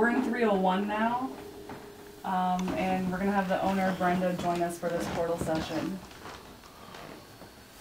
we're in 301 now. Um, and we're gonna have the owner Brenda join us for this portal session.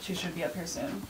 She should be up here soon.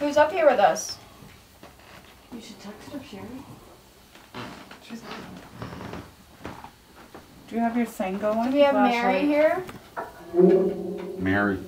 Who's up here with us? You should text her, Sherri. She's Do you have your thing going? Do we have Mary Flashlight? here? Mary.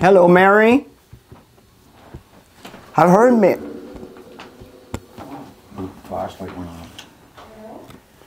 Hello, Mary. I've heard me. The flashlight went off.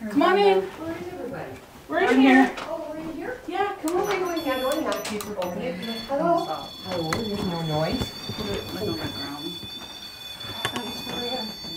Come on in. Where is everybody? We're in here. Oh, we're in here? Yeah, come on. Okay, go in here, go in here. Keep her open. Hello? Hello, there's no noise. Put it like on the ground.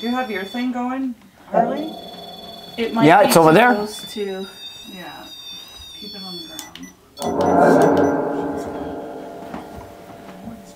Do you have your thing going, Harley? It might Yeah, be it's over there. supposed To, yeah. Keep it on the ground.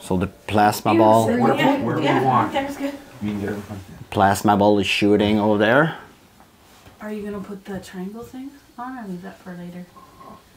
So the plasma ball, Where, where do you want? There's good. You can get it plasma ball is shooting over there. Are you gonna put the triangle thing on or leave that for later?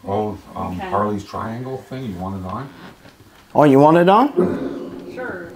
Oh, um, Okay. Harley's triangle thing, you want it on? Oh, you want it on? Sure.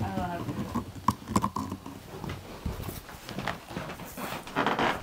I don't have-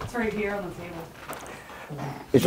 It's right here on the table. It's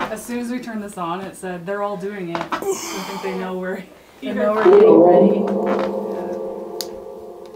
As soon as we turned this on, it said they're all doing it. I think they know we're. You know we're getting ready.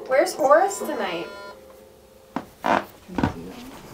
Where's Horace tonight? Can you see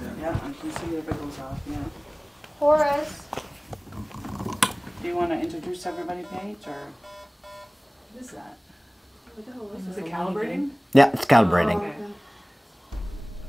that? Yeah, I can see if it goes off. Yeah. Horace. Do you want to introduce everybody, Paige, or what is that? Is it calibrating? yeah, it's calibrating. Oh, okay.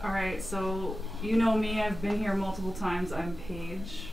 All right, so you know me. I've been here multiple times. I'm Paige.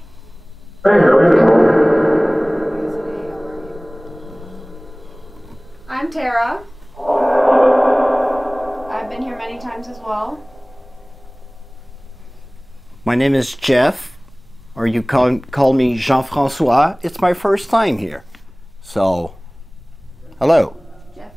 I'm Terra. I've been here many times as well. My name is Jeff, or you call, call me Jean Francois. It's my first time here. So, hello. Jeff.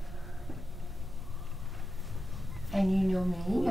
And you know me.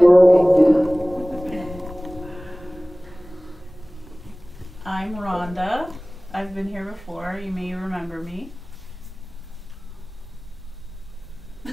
I'm I'm Ronda. I've been here before. You may remember me.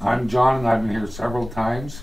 I'm John and I've been here several times.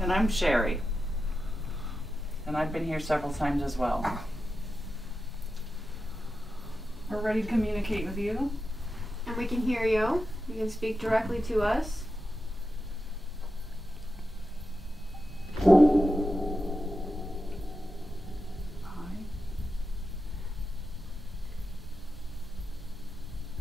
And I'm Sherri. And I've been here several times as well. We're ready to communicate with you. And we can hear you. You can speak directly to us.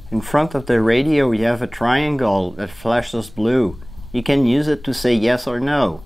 In front of the radio, we have a triangle that flashes blue. You can use it to say yes or no.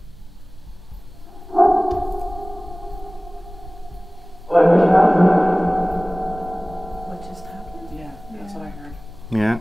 Yeah.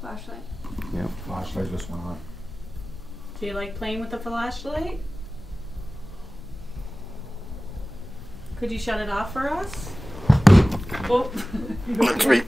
Flashlight. Yeah, flashlight just went on. Do you like playing with the flashlight? Could you shut it off for us? Oh.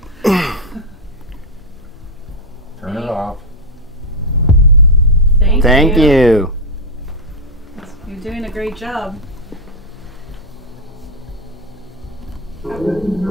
Turn it off. Thank, Thank you. You're doing a great job. Great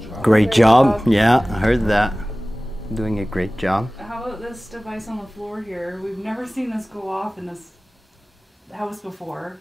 job. Great job. Yeah, I heard that. Doing a great job. How about this device on the floor here? We've never seen this go off in this house before.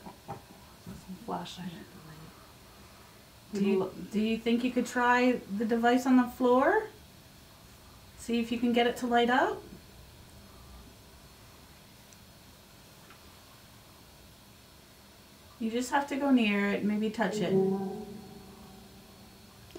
Flashlight. Do you, do you think you could try the device on the floor? See if you can get it to light up? You just have to go near it, maybe touch it.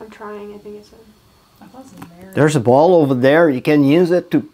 I'm trying. I think it's a. I thought there. There's a ball over there. You can use it to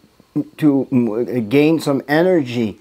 to gain some energy.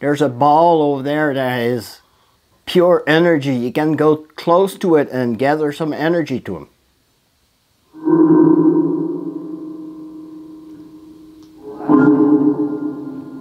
There's a ball over there that is pure energy. You can go close to it and gather some energy to him.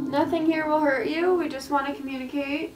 Nothing here will hurt you. We just want to communicate.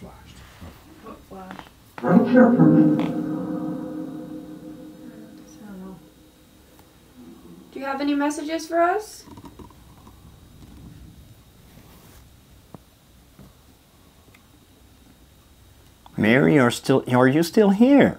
Flashed. What flash? So, Do you have any messages for us? Mary, are still are you still here?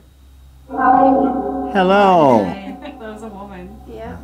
Hello. that was a woman. Yeah.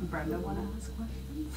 Brenda want to ask questions?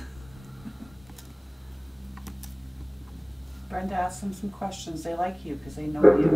Brenda asked them some questions. They like you because they know you.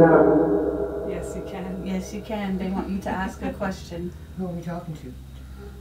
Yes, you can. Yes, you can. They want you to ask a question. Who are we talking to?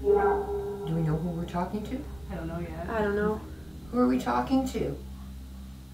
Do we know who we're talking to? I don't know yet. I don't know. Who are we talking to?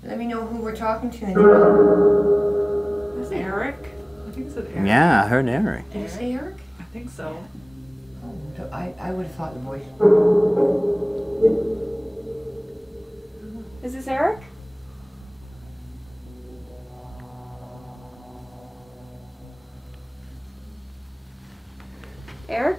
Let me know who we're talking to. and then- Is it Eric? I think it's Eric. Yeah, I heard Eric. Did it say Eric? I think so. Oh, so I, I would have thought the voice. Is this Eric? Eric?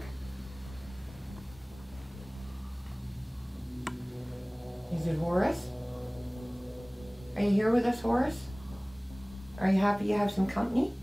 Is it Horace? Are you here with us, Horace? Are you happy you have some company?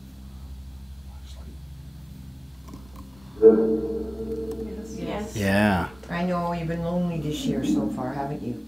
Yes. Yes. Yeah. I know you've been lonely this year so far, haven't you?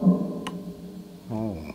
Oh. Mm.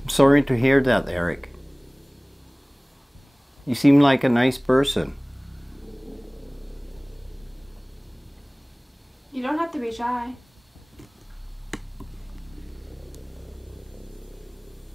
I'm sorry to hear that, Eric. You seem like a nice person. You don't have to be shy.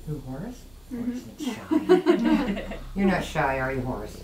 Who, Horace? Mm-hmm. Horace is shy. You're not shy, are you, Horace?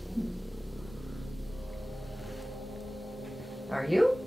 Are you?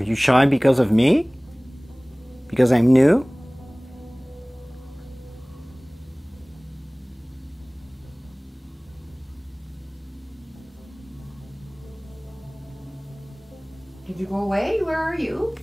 Are you shy because of me? Because I'm new? Did you go away? Where are you?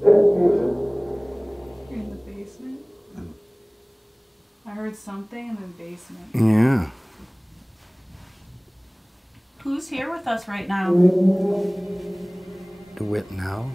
You're in the basement. Mm. I heard something in the basement. Yeah. Who's here with us right now? Do it now.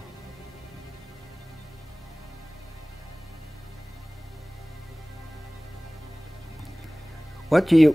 What do you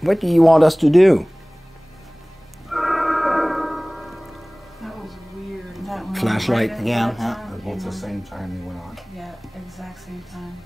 What do you want us to do? That was weird. That went Flashlight right at again, huh? time. Both the same time they went on. Yeah, exact same time.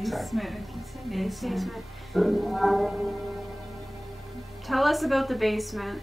Exact- Basement. I keep saying basement. Basement. Tell us about the basement.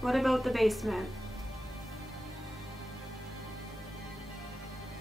What about the basement?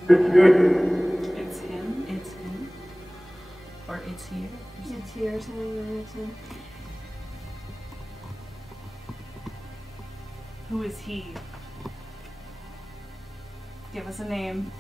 It's him. It's him. Or it's here. It's here, something it's in. Who is he? Give us a name.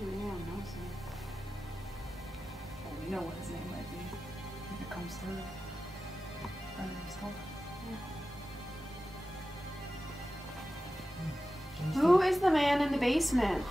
Yeah, no, sir. Well, we know what his name might be. If it comes through. Our name's told. Who is the man in the basement?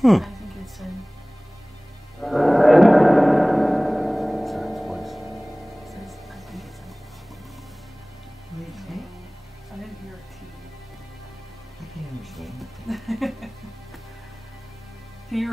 Hmm. I think it's him.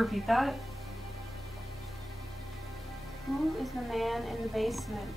Repeat that? Who is the man in the basement?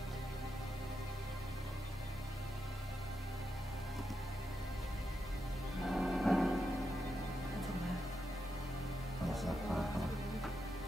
That's a mess. What's that?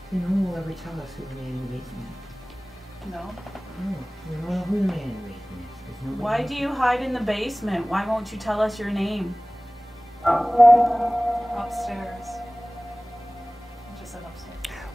So no one will ever tell us who the man in the basement is. No. No, we don't know who the man in the basement is. 'cause nobody Why knows. do you hide in the basement? Why won't you tell us your name? Uh, Upstairs.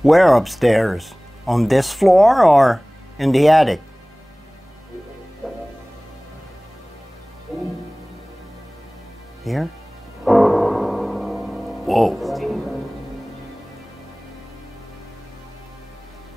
Where upstairs? On this floor or in the attic? Here? Whoa.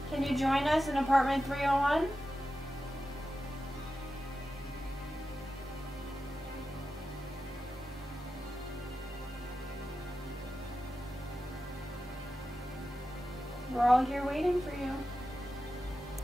Can you join us in apartment 301? We're all here waiting for you.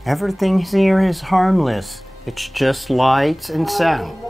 Everything here is harmless. It's just lights and sound.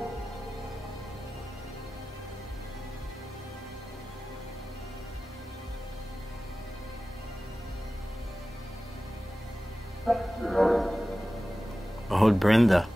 Oh, Brenda.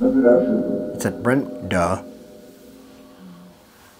It's at Brenda.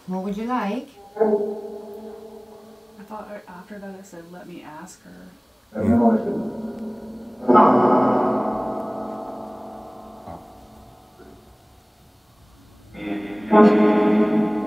What would you like? I thought uh, after that I said, let me ask her.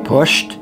Pushed?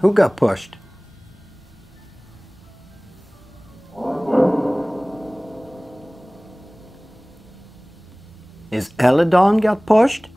Who got pushed? Is Elladon got pushed?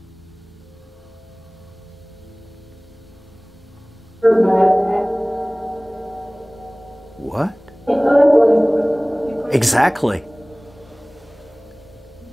Exactly.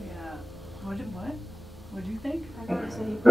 Yeah. What did what? What do you think? I thought you said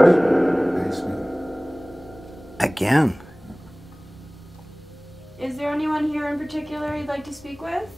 Basement. Again. Is there anyone here in particular you'd like to speak with?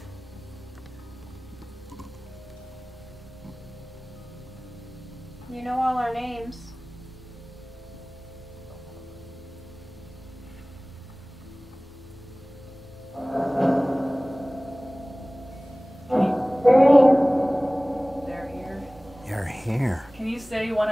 You know all our names.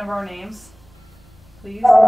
Of our names, please? Um,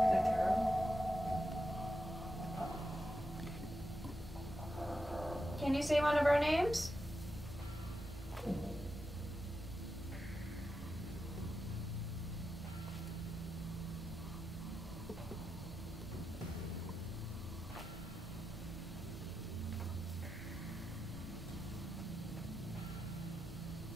Is that terrible? Can you say one of our names?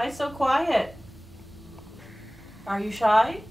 Why so quiet? Are you shy?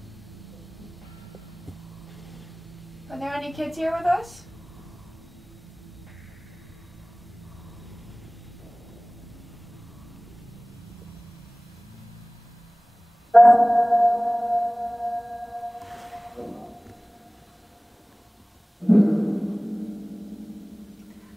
Are there any kids here with us?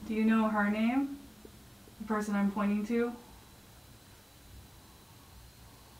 Do you know her name? The person I'm pointing to?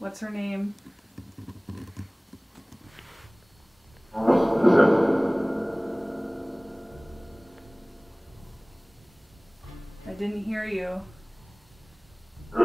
What's her name? I didn't hear you. I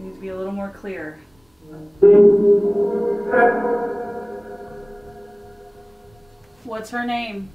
need to be a little more clear. What's her name?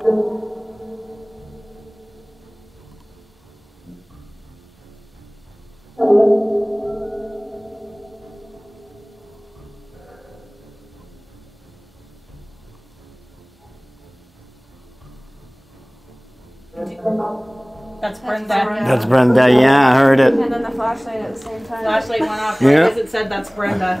Brenda. That's Brenda. Yeah, I heard it. And then the flashlight at the same time. Flashlight went off Yeah. right as it said that's Brenda.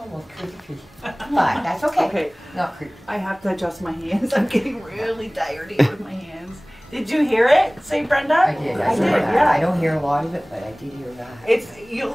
Almost creepy creepy. But that's okay. Okay, Not creepy. I have to adjust my hands. I'm getting really tired here with my hands. Did you hear it? Say Brenda? I did. I, I did. did, that. yeah. I don't hear a lot of it, but I did hear that. It's you.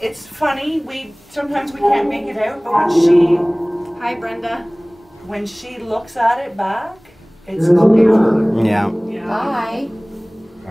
It's funny. We sometimes we can't make it out, but when she Hi, Brenda. when she looks at it back, it's clear. Yeah. Yeah.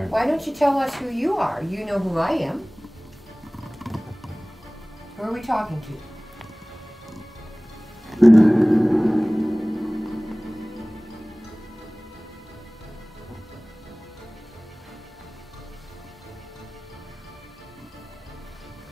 Hi. Why don't you tell us who you are? You know who I am. Who are we talking to? Do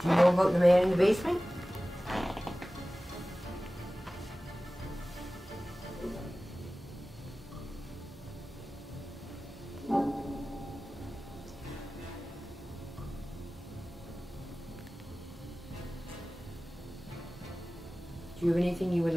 you know about the man in the basement?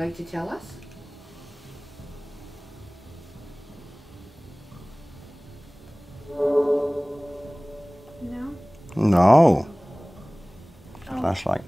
Like to tell us? No. No. Oh. Flashlight.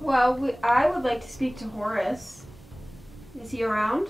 Well, we, I would like to speak to Horace. Is he around?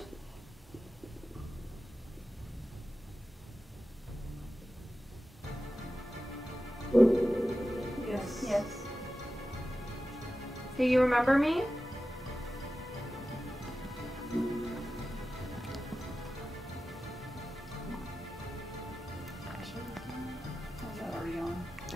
Do you remember me?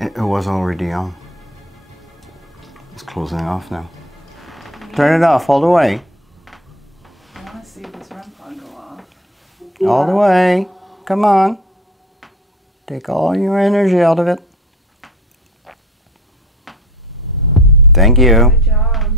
It, it was already on. It's closing off now. Turn it off all the way. I want to see this REM pod go off. All the way. Come on. Take all your energy out of it. Thank you. Good job.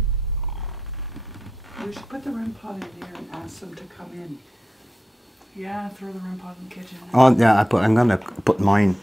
We should put the REM pod in here and ask them to come in. Yeah, throw the REM pod in the kitchen. Oh yeah, I put. I'm gonna put mine.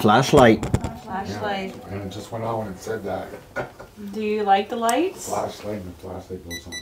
Flashlight. Flashlight. And it just went on when it said that. Do you like the lights? Flashlight and the flashlight goes on.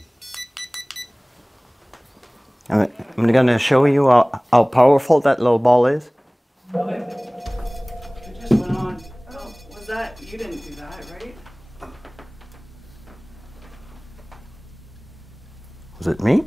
I'm I'm gonna show you how, how powerful that little ball is. It just went on. Oh, was that? You didn't do that, right? Was it me?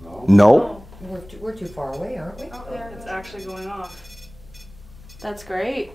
No? No. We're too, we're too far away, aren't we? Oh, there It's actually going off. That's great.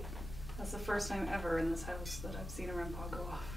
That's the first time ever in this house that I've seen a REM pod go off.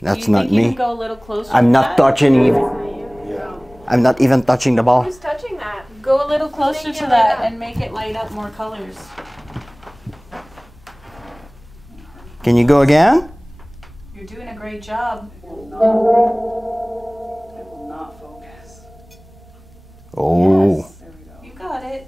That's you not think You me. can go a little closer. I'm not that? touching even. Yeah. I'm not even touching the ball. Who's touching that? Go a little closer to that and make it light up more colors. Can you go again? You're doing a great job. It will not, it will not focus. Oh. There we go. You got it.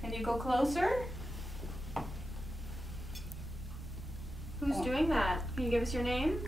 Can you go closer? Who's doing that? Can you give us your name?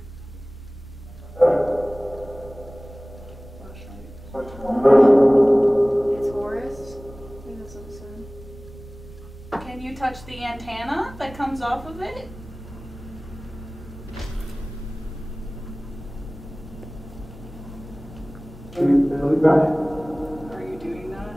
It's Horace. I think that's what. Can you touch the antenna that comes off of it? Are you doing that?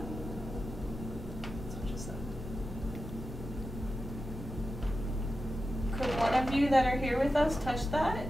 That's what you. Could one of you that are here with us touch that?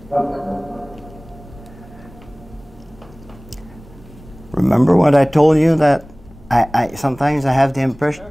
Remember what I told you that I, I sometimes I have the impression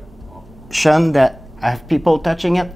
that I have people touching it.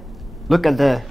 Look at the.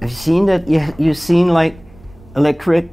Have you seen that? You you seen like electric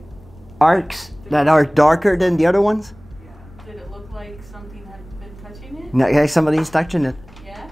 arcs that are darker than the other ones? Yeah. Did it look like something had been touching it? No, yeah, somebody's touching it. Yeah?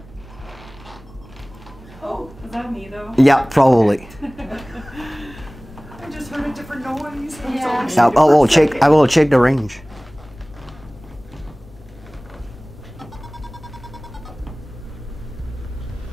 Oh, is that me though? Yeah, probably. I just heard a different noise. Yeah. Now, oh, oh, I will check. I will check the range.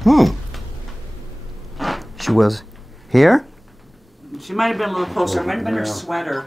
Hmm. She was here. She might have been a little closer. It might have been her sweater.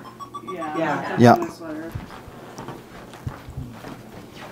Yeah. Yeah. Yeah. my.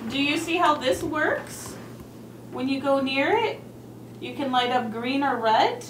Do you see how this works? When you go near it, you can light up green or red.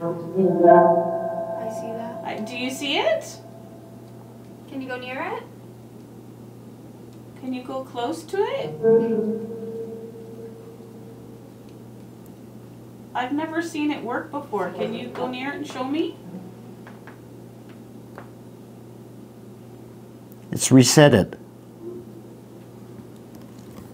I see that. I- Do you see it? Can you go near it? Can you go close to it? I've never seen it work before. Can you go near it and show me? It's resetted.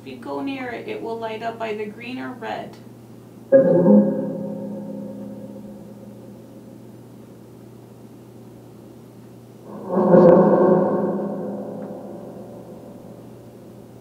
If you go near it, it will light up either green or red.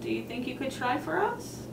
Do you think you could try for us?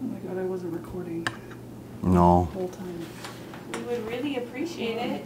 Oh my god, I wasn't recording No. the whole time. We would really appreciate it.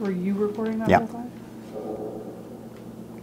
Were you recording that Yeah. whole time?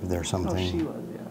There's Oh, she was, yeah.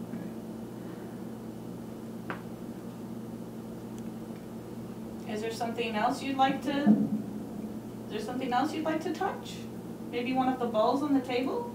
okay. Is there something else you'd like to? Is there something else you'd like to touch? Maybe one of the balls on the table?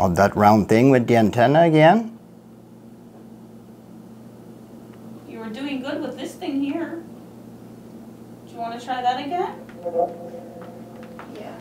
Oh, that round thing with the antenna again? You were doing good with this thing here. Do you want to try that again? Yeah.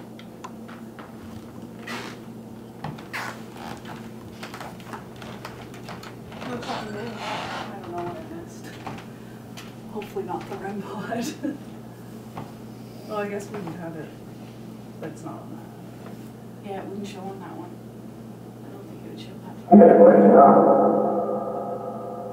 I don't know what I missed. Hopefully not the REM pod. well, I guess we would have it, but it's not on that. Yeah, it wouldn't show on that one. I don't think it would show that.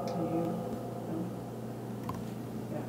Do you? Yeah.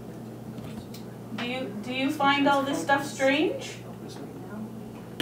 Do you do you find all this stuff strange? Focus right now.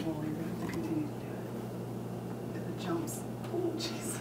Well, you're gonna have to continue to do it. Do the jumps. Oh, Jesus.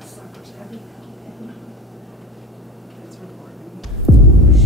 Sucker's heavy. It's recording.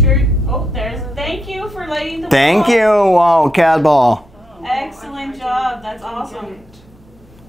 Sure. Oh, there's. Thank you for lighting the. Thank bulb. you. Wow, cat ball. Excellent job. That's awesome.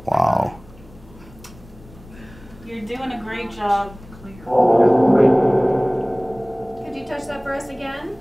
Wow. You're doing a great job. Could you touch that for us again?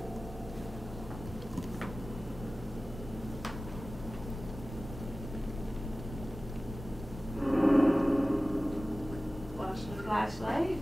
Flashlight. Flashlight.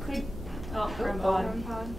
Could oh, REM pod.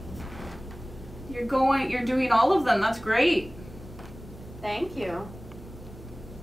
You're doing all of them. That's great. Thank you.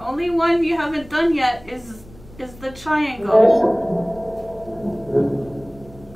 Only one you haven't done yet is is the triangle.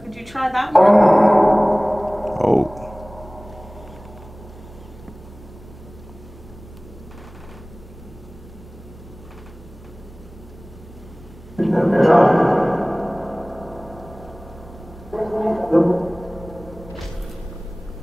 Could you try that one? Oh.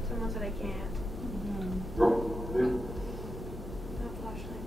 Someone said I can't. Mm-hmm. No flashlight.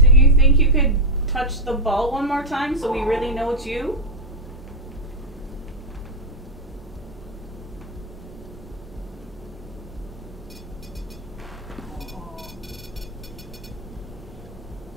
Do you think you could touch the ball one more time so we really know it's you?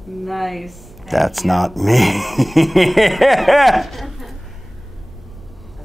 Nice. That's not me. That's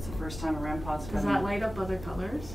the first time a REM pod's Does been. that light up other colors?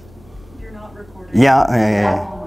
You're not recording. yeah, yeah, yeah. Oh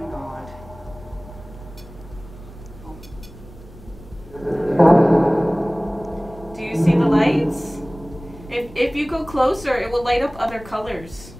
closer, it will light up other colors.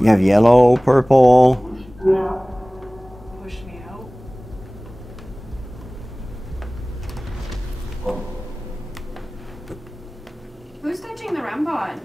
You have yellow, purple. Push me out. Who's touching the REM pod?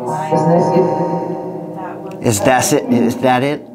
Nice. Is that it? Is that it?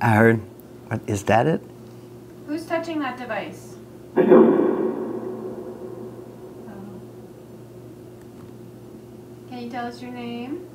Yes. I heard. What is that it? Who's touching that device? Oh. Can you tell us your name?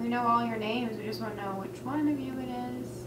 We know all your names. We just want to know which one of you it is.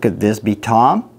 Could this be Tom?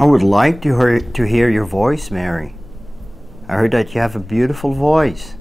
I would like to hear, to hear your voice, Mary. I heard that you have a beautiful voice.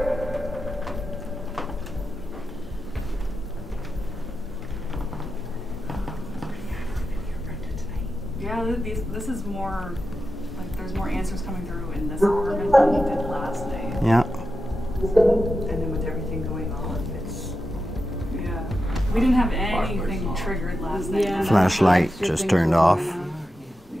Night. Yeah. Flashlight the just turned off. Yeah.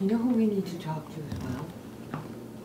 You know who we need to talk to as well?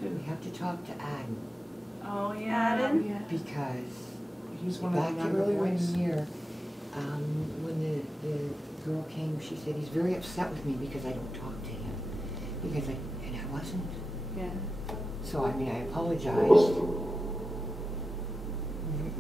We have to talk to Adam Oh yeah. Adam? Yeah. because he's one of the younger earlier in boys. the year, um, when the, the girl came, she said he's very upset with me because I don't talk to him. Because I, and I wasn't. Yeah. So, I mean, I apologize.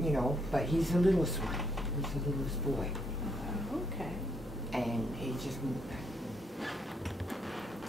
You know, but he's the littlest one. He's the littlest boy. Okay. And he just.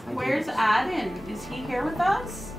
I Where's didn't- Adam? Is he here with us?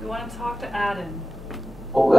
We want to talk to Adam. Who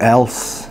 else?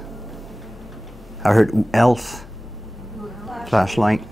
I heard who else? Flashlight.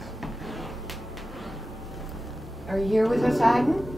Are you here with us, Adam?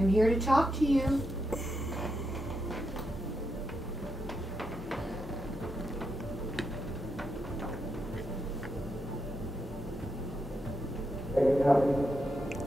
I'm here to talk to you.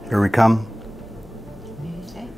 Here we come. What did you say?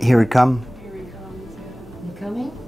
Here we come. Here he comes. Yeah. You coming?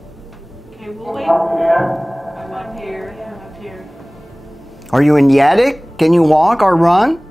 Okay, we'll wait. I'm up here. Yeah, I'm up here. Are you in the attic? Can you walk or run?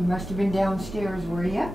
You must have been downstairs, were you?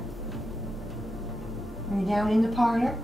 Were you down in the parlor?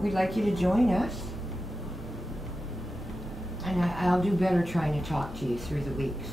We'd like you to join us. And I, I'll do better trying to talk to you through the weeks.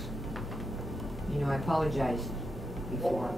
You know, I apologized before.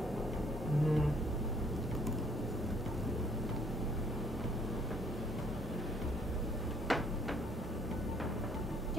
Mhm.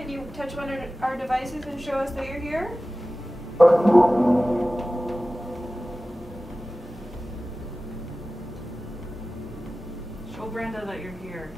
Can you touch one of our devices and show us that you're here? Show Brenda that you're here.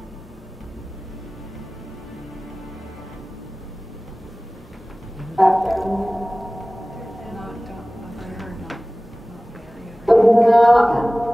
Not, don't, I heard not, not very.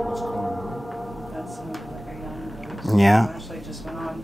What's going on? That sounded uh, like a young voice. Yeah. Flashlight just went on.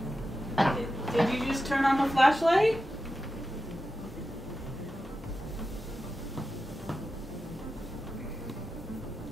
Did, did you just turn on the flashlight?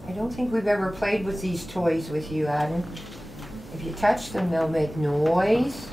I don't think we've ever played with these toys with you, Adam. If you touch them, they'll make noise.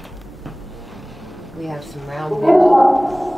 We have some round balls.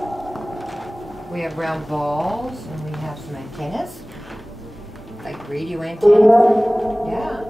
We have round balls, and we have some antennas, like radio antennas. Yeah.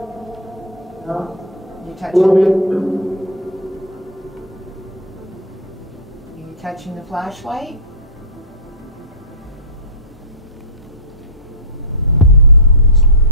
You touch You touching the flashlight?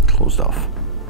Closed off.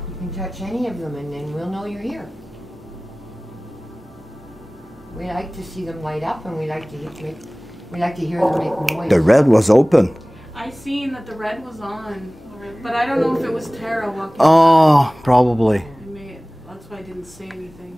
You can touch any of them and then we'll know you're here. We like to see them light up and we like to hear- make, we like to hear them make noise. The red was open. I seen that the red was on, but I don't know if it was Terra walking. Oh, probably. I may, that's why I didn't say anything.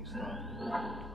Recording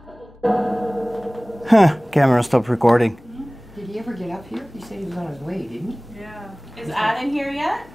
Huh, camera stopped recording. Mm-hmm. Did he ever get up here? He said he was on his way, didn't he? Yeah. Is Adam here yet?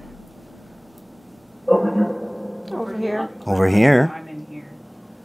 Over here. Over here. I'm in here.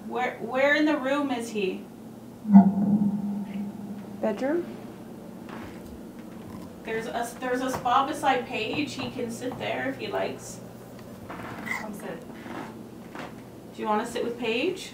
Where where in the room is he? Bedroom? There's a there's a spot beside Paige. He can sit there if he likes. Come sit. Do you want to sit with Paige?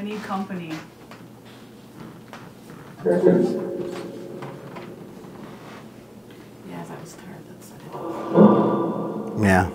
I need company. Yeah, that was tired. that said it. Yeah.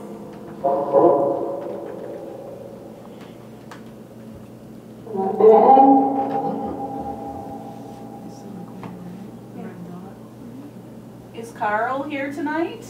Is Karl here tonight?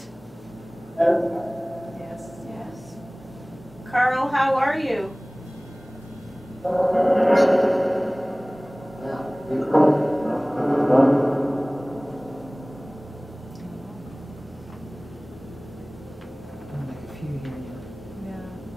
Yes. Yes. Karl, how are you?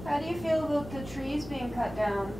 How do you feel about the trees being cut down?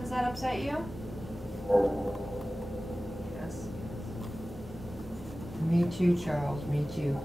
Does that upset you? Yes. Me too, Charles, me too.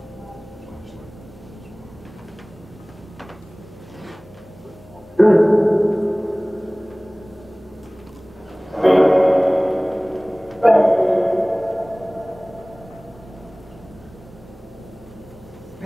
Are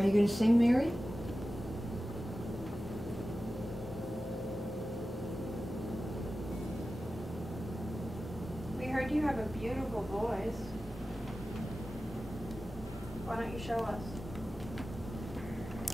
you gonna sing, Mary? We heard you have a beautiful voice. Why don't you show us?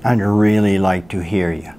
I'd really like to hear you.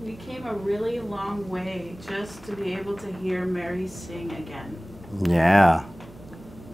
We came a really long way just to be able to hear Mary sing again. Yeah.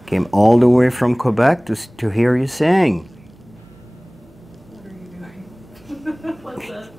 Came all the way from Quebec to, to hear you sing. What are you doing? What's that?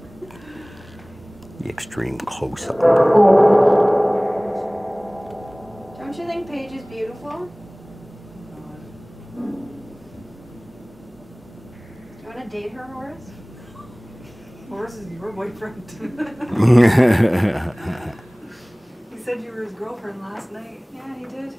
The extreme close up. Don't you think Paige is beautiful? Do you want to date her, Horace? Horace is your boyfriend. he said girlfriend last night. Yeah, he did.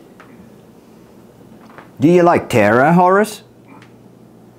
Do you like Terra, Horace?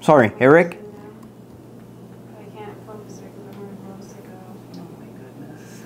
Sorry, Eric? I can't focus because I'm really close to go. Oh my goodness.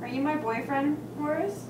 Are you my boyfriend, Horace?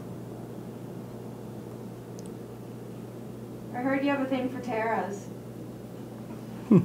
I heard you have a thing for Tara's. Did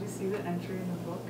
you see the entry in the book?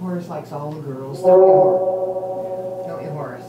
Horace likes all the girls, don't you, Horace? Don't you, Horace?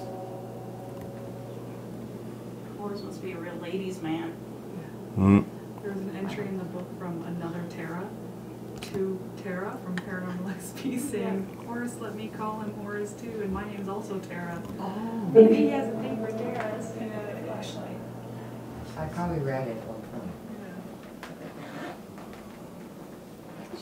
Horace must be a real ladies' man. Mm. There was an entry in the book from another Tara to Terra from Paranormal XP saying, Horace, let me call him Horace too, and my name's also Tara. Oh. Maybe he has a thing for Tara's. flashlight. I probably read it at one point.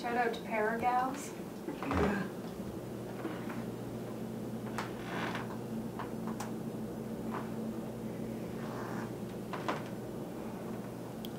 Shout out to Paragals. Yeah.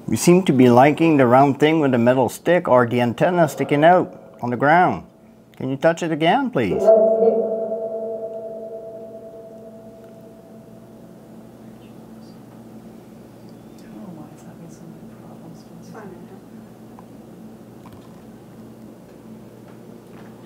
You seem to be liking the round thing with the metal stick or the antenna sticking out on the ground. Can you touch it again, please? I don't know why it's having so many problems. but It's fine.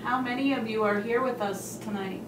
How many of you are here with us tonight?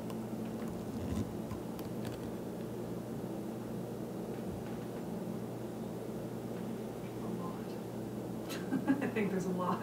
I think there's a lot.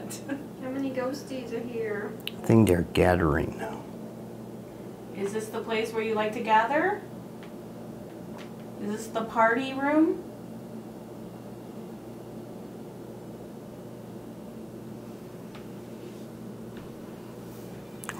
How many ghosties are here? I think they're gathering now. Is this the place where you like to gather? Is this the party room?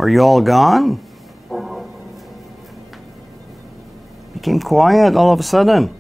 Are you all gone? Became quiet all of a sudden.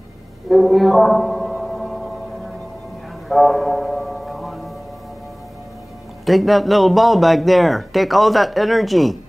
Take that little ball back there. Take all that energy.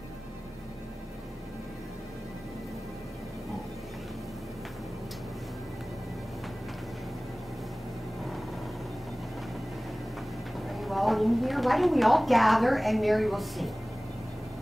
Are you all in here? Why don't we all gather and Mary will sing?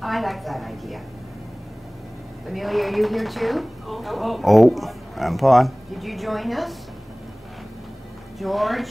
I like that idea. Amelia, are you here too? Oh, Oh, I'm fine. Did you join us? George?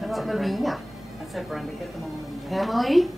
How about Lavina? I said Brenda, get them all in there. Emily?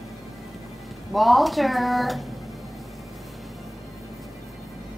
Walter?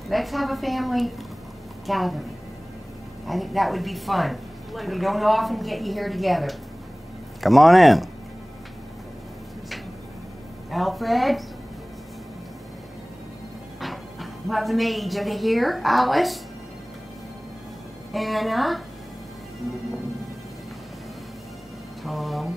Let's have a family gathering. I think that would be fun. We don't often get you here together. Come on in. Alfred? We'll have the maids. Are they here? Alice? Anna? Tom?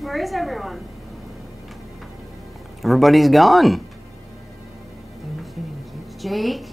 Where is everyone? Everybody's gone. Jake,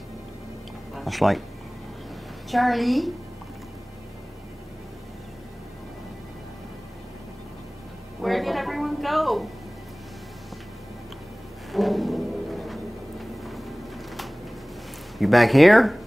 That's like, Charlie, Where did everyone go? You back here?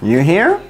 You here?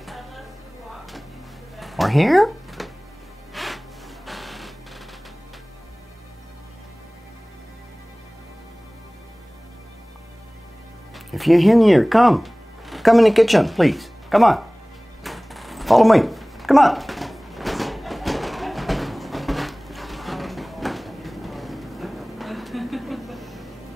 Or here? If you're in here, come. Come in the kitchen, please. Come on. Follow me. Come on.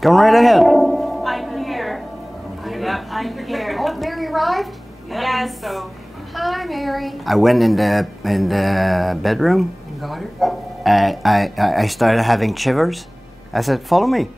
Come right ahead. I'm here. Yeah. I'm here. oh, Mary arrived? Yes. So, Hi, Mary. I went in the in the bedroom. And got her? I, I, I- I started having shivers. I said, "Follow me,"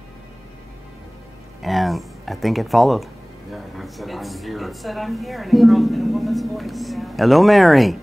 and I think it followed. Yeah, and it said, it's, I'm here. it said I'm here in a girl, in a woman's voice. Hello, Mary.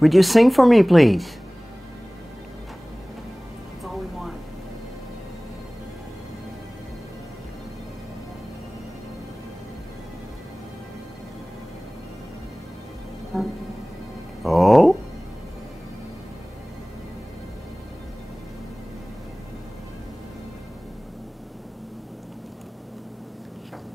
Would you sing for me, please? That's all we want.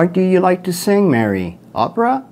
What do you like to sing, Mary? Opera?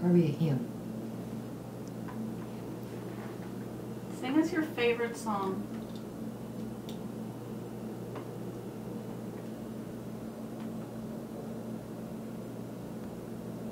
Probably a hymn. Sing us your favorite song.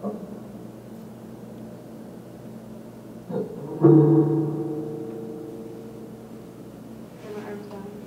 Okay, my arm's down.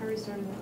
I restarted it.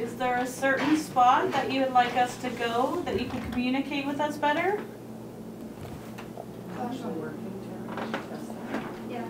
Is there a certain spot that you would like us to go that you can communicate with us better? Yeah.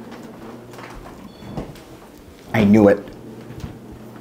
I knew it.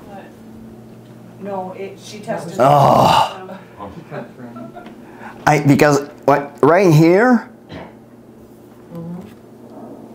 But, no, it, she tested. Oh. Um, I because what right here.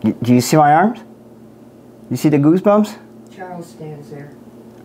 You- do you see my arms? You see the goosebumps? Charles stands there.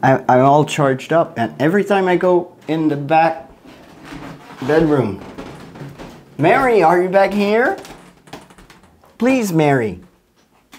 I, I'm all charged up, and every time I go in the back bedroom, Mary, are you back here? Please, Mary,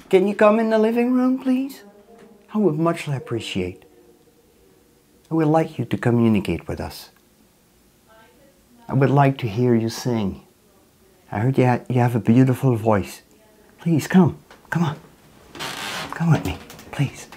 can you come in the living room, please? I would much appreciate. I would like you to communicate with us. I would like to hear you sing. I heard you, you have a beautiful voice. Please come, come on, come with me. Please,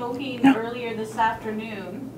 smoking No. earlier this afternoon,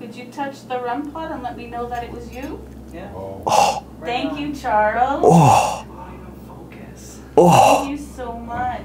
could you touch the REM pod and let me know that it was you? yeah. Oh, Oh, right Thank on. you, Charles. oh, Oh, you focus. oh. Thank you so much.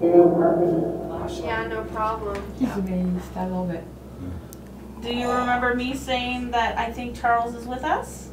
Yeah, no problem. He's amazed. I love it. Do you remember me saying that I think Charles is with us?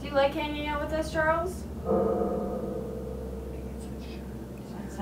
Do you like hanging out with us, Charles?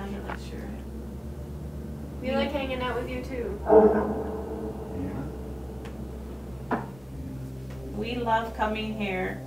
That sounded like sure. We like hanging out with you too. yeah. We love coming here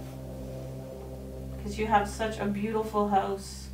because you have such a beautiful house.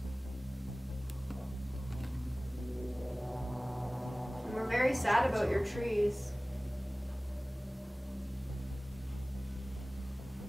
And we're very sad about your trees.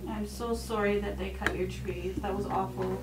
I'm so sorry that they cut your trees. That was awful.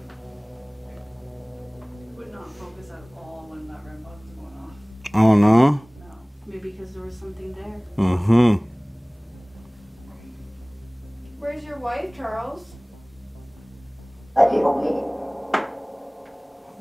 Going don't know. No. Maybe because there was something there. Mm-hmm. Where's your wife, Charles? I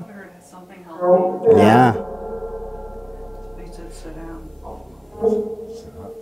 heard something help. Yeah. They said sit down. Sit up.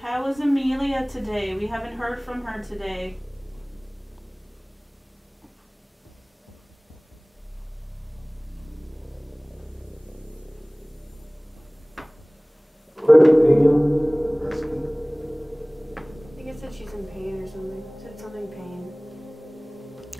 How is Amelia today? We haven't heard from her today.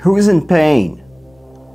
Who's in pain?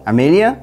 Amelia?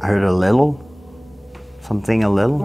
I heard a little. Something a little.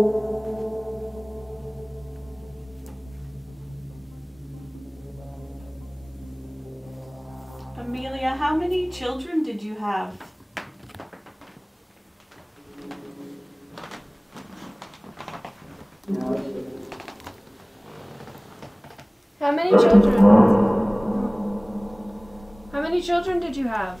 Have?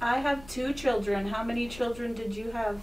I have two children. How many children did you have?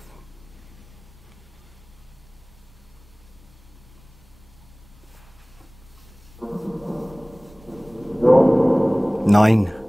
Nine.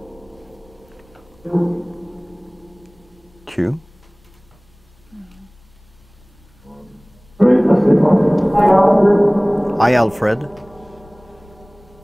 Alfred. Is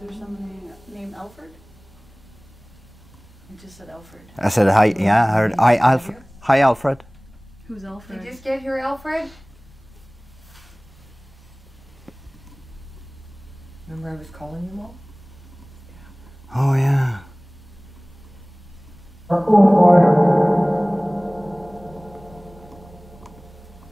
there somebody named Alfred? I just said Alfred. I said hi. Yeah, I heard. Hi, Alfred. Hi, Alfred. Who's Alfred? Did you just get here, Alfred? Remember I was calling you, Mom?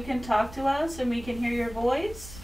You can talk to us and we can hear your voice?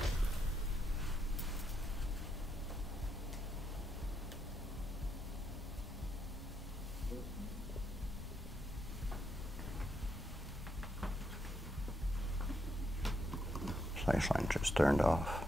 Flashlight just turned off.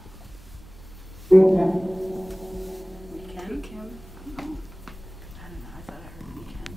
We can. We can. I don't know. I thought I heard we can.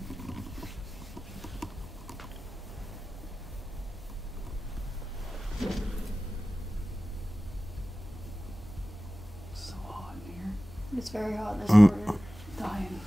So hot in here. It's very hot in this Mm. Dying.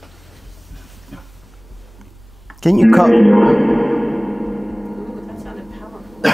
Can you come? Ooh, that sounded powerful. I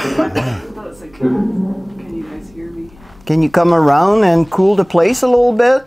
thought it was like, can you guys hear me? Can you come around and cool the place a little bit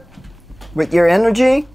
with your energy?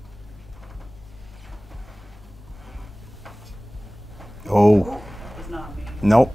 Oh, It's not me. nope.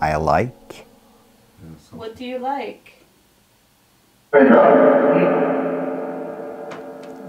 I like. what do you like?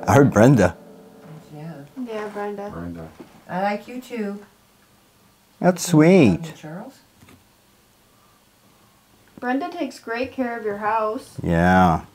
I heard Brenda. Yeah. Yeah, Brenda. Brenda. I like you too. That's you, sweet. Charles. Brenda takes great care of your house. Yeah.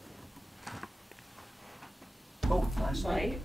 Oh, flashlight.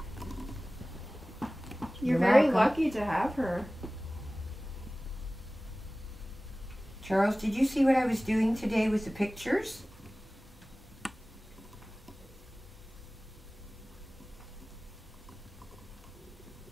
You're You're very welcome. lucky to have her. Charles, did you see what I was doing today with the pictures?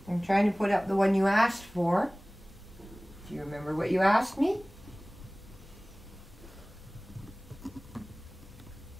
I'm trying to put up the one you asked for. Do you remember what you asked me?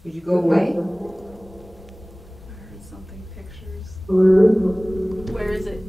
Did you go away? I heard something. Pictures. Where is it?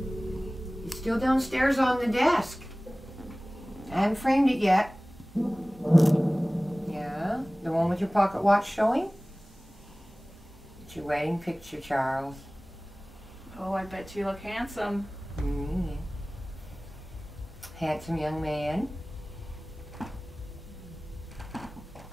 It's still downstairs on the desk. I haven't framed it yet. Yeah, the one with your pocket watch showing? It's your wedding picture, Charles. Oh, I bet you look handsome. Mm. Handsome young man.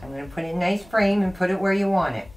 I'm going to put it in a nice frame and put it where you want it.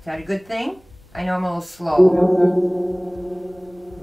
Is that a good thing? I know I'm a little slow.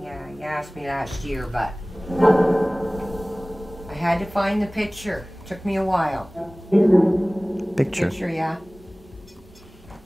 Yeah, you asked me last year, but I had to find the picture. Took me a while. Picture. Picture, yeah.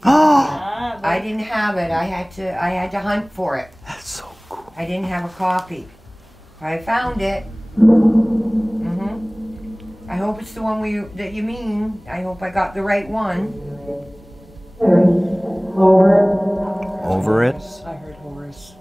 Oh, Ah, I didn't have it. I had to. I had to hunt for it. that's so cool. I didn't have a copy. I found it. Mhm. I hope it's the one we that you mean. I hope I got the right one. Over over it. I heard Horace.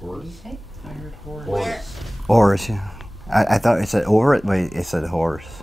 What do you? I heard Horace. Horse. Horse, yeah. I, I thought it said over it, but it said horse.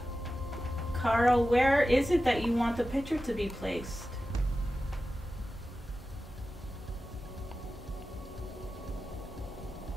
Karl, where is it that you want the picture to be placed?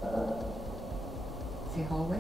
The hallway?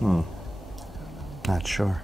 Hmm. Not sure.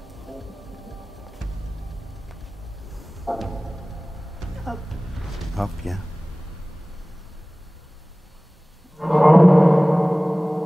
Up. Up, yeah.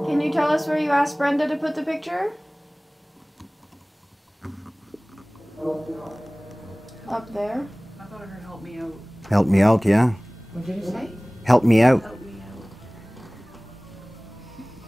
Can you tell us where you asked Brenda to put the picture? Up there. I thought I heard help me out. Help me out, yeah. What did it say? Help me out. Help me out.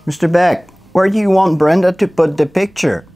Mr. Beck, where do you want Brenda to put the picture?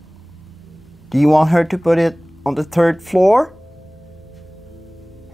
Do you want her to put it on the third floor?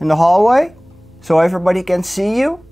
In the hallway? So everybody can see you?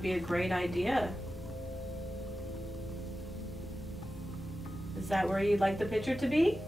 Would be a great idea. Is that where you'd like the picture to be?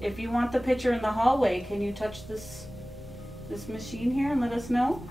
If you want the picture in the hallway, can you touch this this machine here and let us know?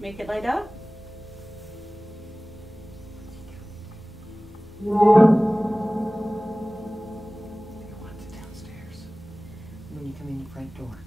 Make it light up? It downstairs. When you come in the front door.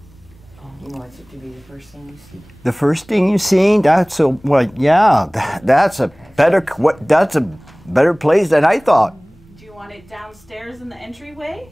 He wants it to be the first thing you see. The first thing you seen, that's a well, yeah, that, that's a better what that's a better place than I thought. Do you want it downstairs in the entryway?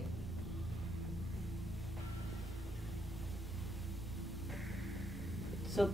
So,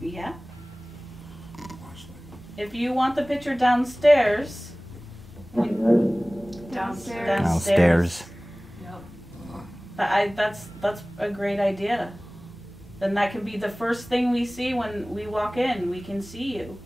yeah. If you want the picture downstairs, Downstairs. Downstairs. that I, that's that's a great idea. Then that can be the first thing we see when we walk in. We can see you.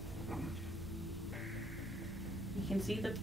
We can see the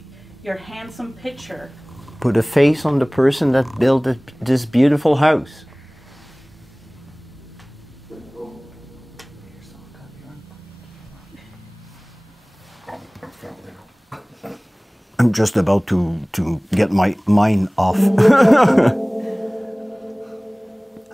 your handsome picture. Put a face on the person that built this beautiful house. I'm just about to, to get my mind off.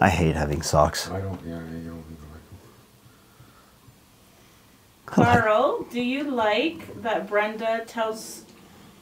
I hate having socks. I don't, yeah, I don't like Karl, do you like that Brenda tells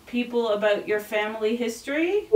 people about your family history?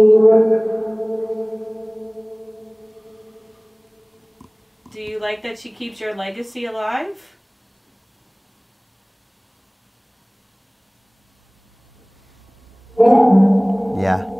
Do you like that she keeps your legacy alive? Yeah. Yeah.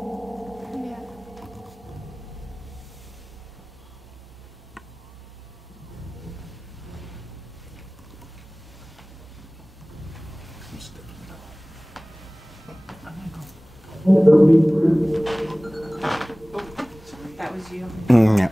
That was you. Mm, yeah.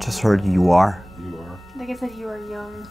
Just heard you are. You are. I think it said you are young.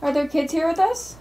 Are there kids here with us?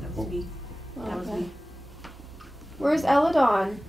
That was me. That was Okay. me. Where's Elladon?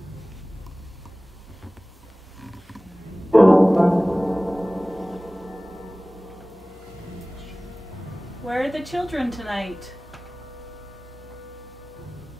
Where are the children tonight?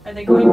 Are they going?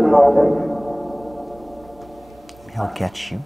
He'll catch you.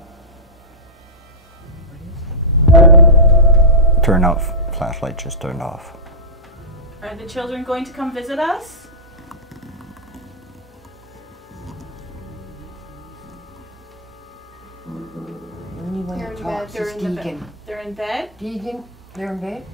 Turn off. Flashlight just turned off. Are the children going to come visit us? Talks bed, is they're in bed. Deacon. They're in bed. Deacon, they're in bed?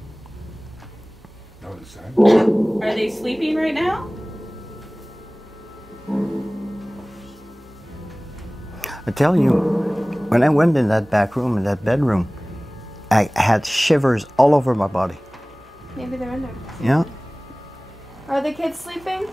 That was sad. Are they sleeping right now? I tell you, when I went in that back room, in that bedroom, I had shivers all over my body. Maybe they're in there. Yeah. Are the kids sleeping?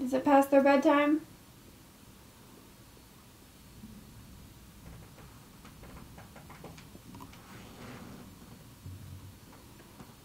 Is it past their bedtime?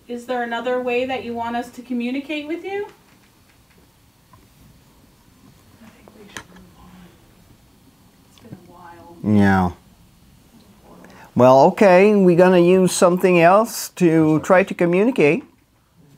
Is there another way that you want us to communicate with you? I think we should move on. It's been a while. Yeah. Well, okay, we're gonna use something else to try to communicate.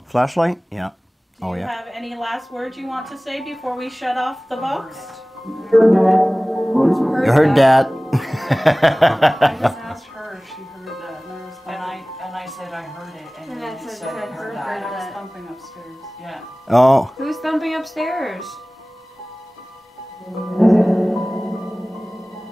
Flashlight? Yeah. Oh yeah. Do Oh, you yeah. have any last words you want to say before we shut off the box? You heard that? I just asked her if she heard that, and there was And I, and I said I heard it, and And then I it said said that I I heard heard that. I was that. thumping upstairs. Yeah. oh, Who's thumping upstairs?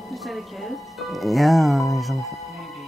You said the kids? yeah. there's some- Maybe.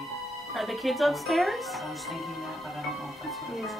Are the kids upstairs? I was thinking that, but I don't know if that's what Yeah. said.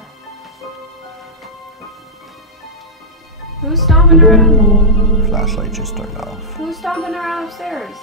Who's stomping around? Flashlight just turned off. Who's stomping around upstairs?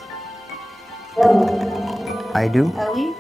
I do? Ellie?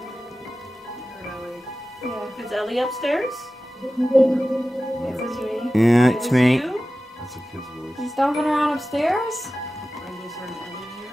Really? Yeah. Is Ellie upstairs? Is this me? Yeah, it's me. You? That's a kid's voice. He's stomping around upstairs? And is there an Ellie here?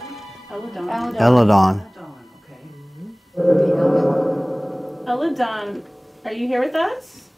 Elladon. Elladon. Elladon. Dawn, okay. Mm-hmm. Elladon, are you here with us?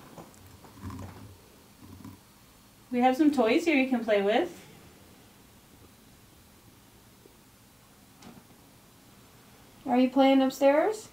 We have some toys here you can play with. Are you playing upstairs?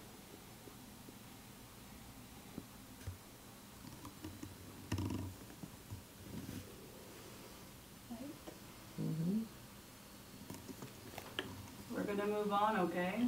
We're gonna move on, okay?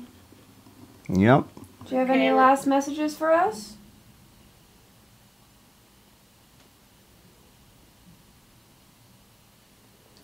Yep. Do you have Okay, any last messages for us?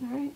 All right.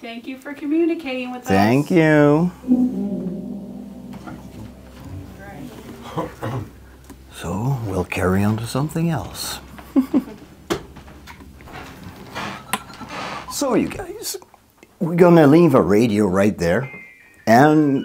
Thank you for communicating with us. Thank you. So we'll carry on to something else. so, you guys, we're gonna leave a radio right there, and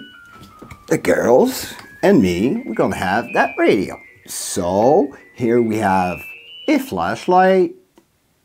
the girls and me, we're gonna have that radio. So, here we have a flashlight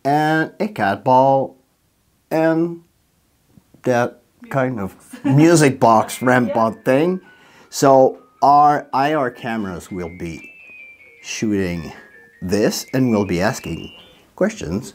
and a cat ball and that kind of music box rampant thing. So our IR cameras will be shooting this and we'll be asking questions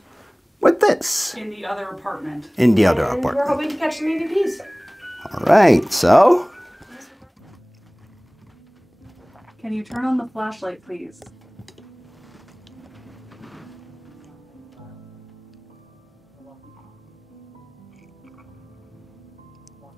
with this In the other apartment. in the other And We're hoping to catch some EVPs. All right, so Can you turn on the flashlight, please?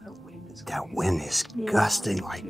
That wind is that crazy. wind is gusting like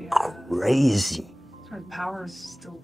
crazy. Sorry, the power is still.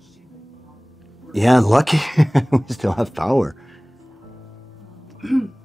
Yeah, lucky we still have power.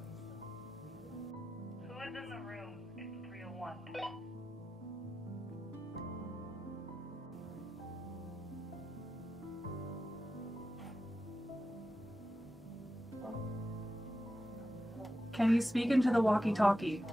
Can you speak into the walkie-talkie?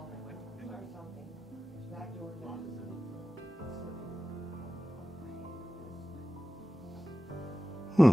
Hmm.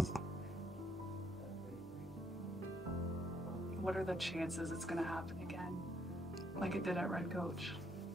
What are the chances it's gonna happen again? Like it did at Red Coach,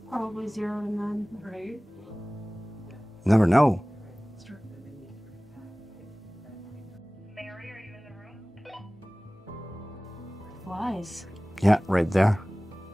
Probably zero to none. right? Never know. Mary, are you in the room? Flies. Yeah, right there.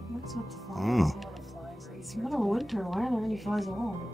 What's with the flies? Mm. It's middle of winter. Why are there any flies at all?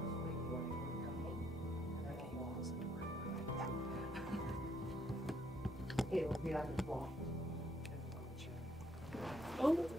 Oh.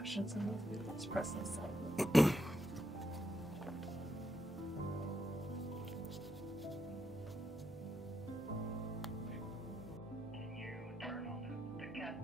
Questions on this? Just press this. Cat?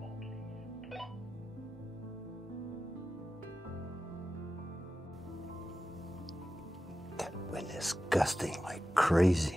That wind is gusting like crazy.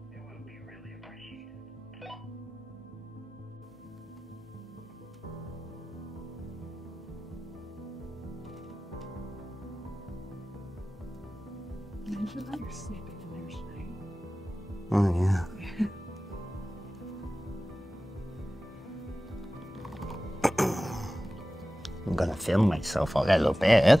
to film myself a little bit.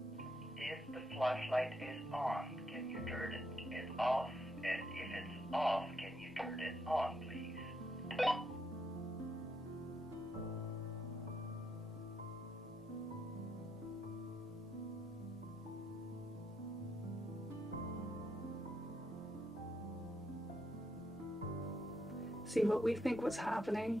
see what we think was happening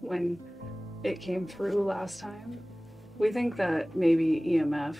when it came through last time. We think that maybe EMF,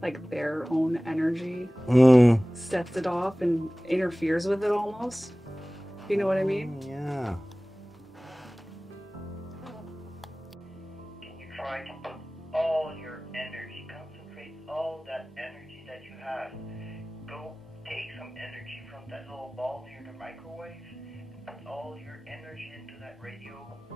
like their own energy, mm. sets it off and interferes with it almost. You know what I mean? Hmm, yeah.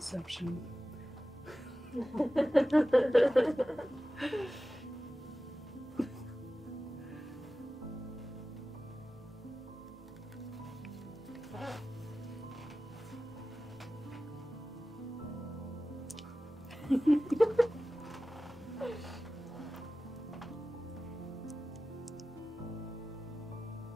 Inception.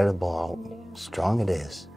incredible how strong it is.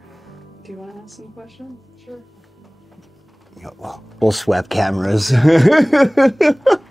Do you want to ask some questions? Sure. Yeah, well, we'll swap cameras.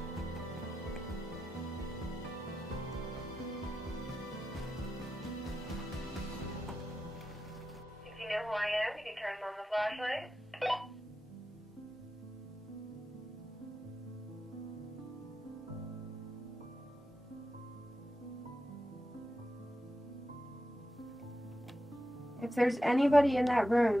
there's anybody in that room,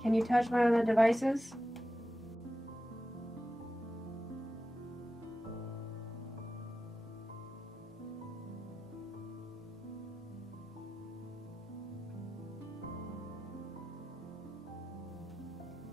can you touch one of the devices?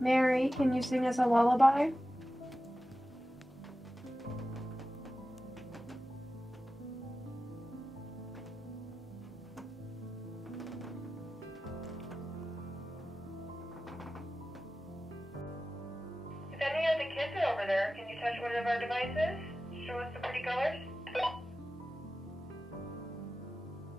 Mary, can you sing us a lullaby?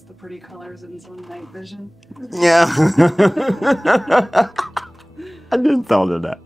Show us the pretty colors in some night vision. Yeah. I didn't thought of that.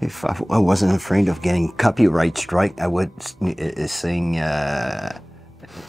If I, I wasn't afraid of getting copyright strike, I would uh, sing uh,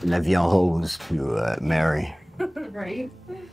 La Vie en Rose to uh, Mary. right? Come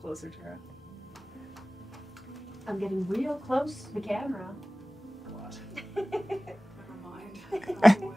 closer, Terra. I'm getting real close to the camera. God. Never mind. Out the way.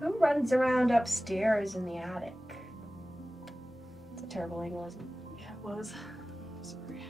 Who runs around upstairs in the attic? It's a terrible angle, isn't it? Yeah, it was. Sorry.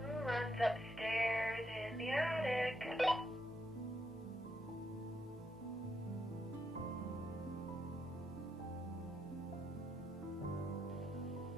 Who runs upstairs in the attic?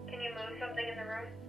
Can you move something in the room?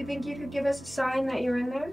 Do you think you could give us a sign that you're in there?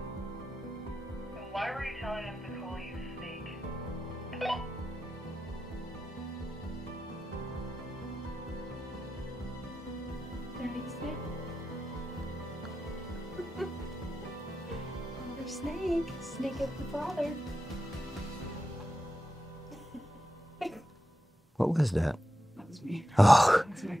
Was that? That was me. Oh, me.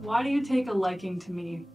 Why do you take a liking to me?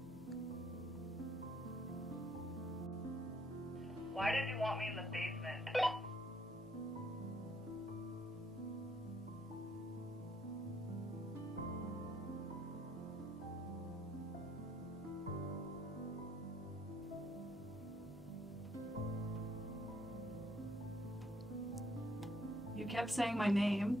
Kept saying my name.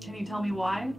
Can you tell me why?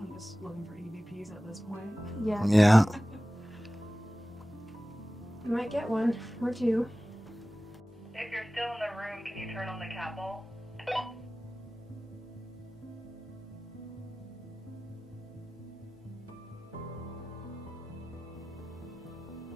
I'm just looking for EVPs at this point. Yeah. yeah. I might get one or two. If you're still in the room, can you turn on the cat ball?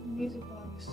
Music box.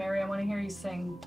Mary, I want to hear you sing.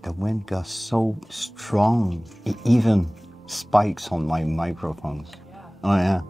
The wind got so strong, it even spikes on my microphones. Yeah. Oh yeah.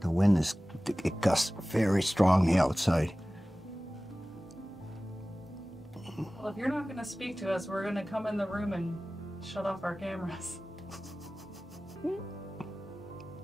The wind is it gusts very strongly outside. Well, if you're not going to speak to us, we're going to come in the room and shut off our cameras.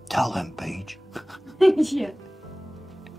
Tell him, Paige. yeah.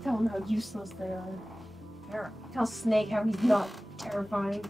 Tell them how useless they are. Terra. Tell Snake how he's not terrifying.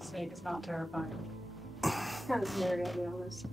Snake is not terrifying. Kind of scary, to be honest.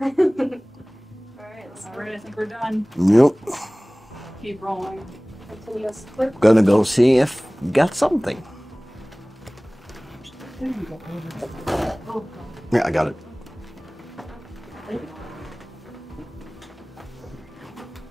Alright, let's All right, I think we're done. Yep. Keep rolling. continuous clip. Gonna go see if got something. Yeah, I got it.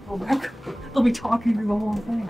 oh. They'll be talking through the whole thing.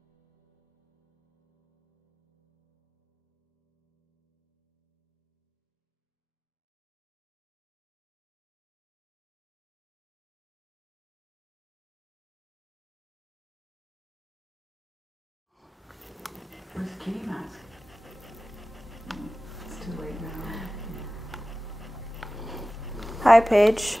Hi, Paige.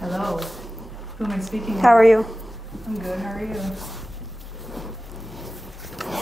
Hello. Who am I speaking with? How are you? I'm good. How are you?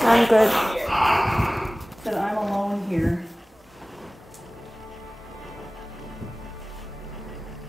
I'm good. Said I'm alone here.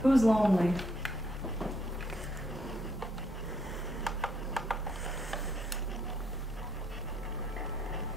Who's lonely?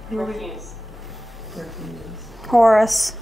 Who are we? Refuse. Horace.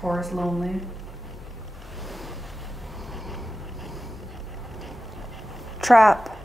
Horace lonely. Trap.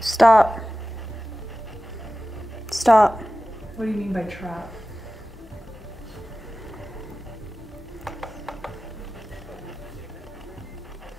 Stop. Stop. What do you mean by trap?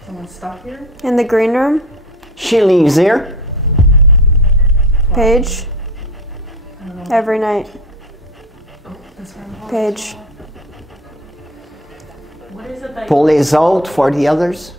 Someone stuck here? In the green room. She lives here. Paige. I don't know. Every night. Oh, this Pour les autres for the others.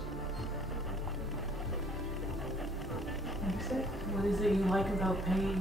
What is it you like about Paige?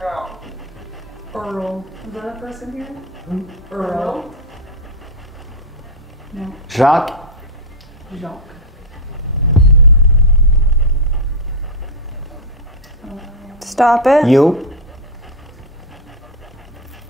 Earl. Earl. Is that a person here? Hmm? Earl. No. Jacques. Jacques. Stop it. You.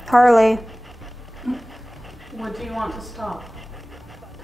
Harley. What do you want to stop?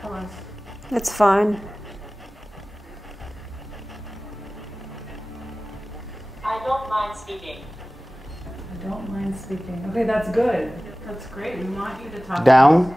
Tell us. It's fine. I don't mind speaking. I don't mind speaking. Okay, that's good. That's great. We want you to talk. Down.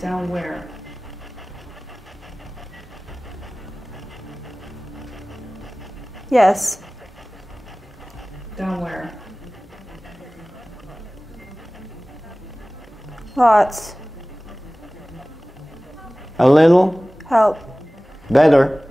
Down where? Yes. Lots. A little. Help. Better.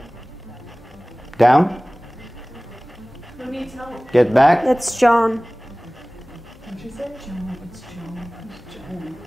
Down. Who needs help? Get back. It's John. What'd you say? Joan. It's Joan. Who's Joan?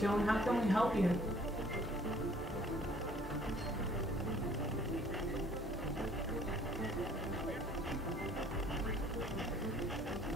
Joan, how can we help you?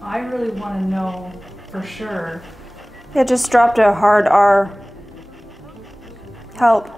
I really want to know for sure. It just dropped a hard R. Help.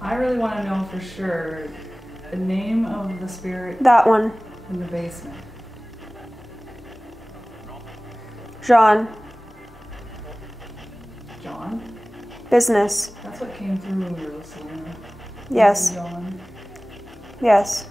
I really want to know for sure the name of the spirit That one. in the basement. John. John? Business. That's what came through when we were listening. Yes. John. Yes.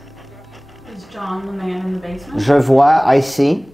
Is John the man in the basement? Je vois. I see.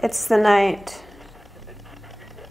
It's the night.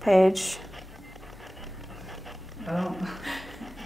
Paige. I don't,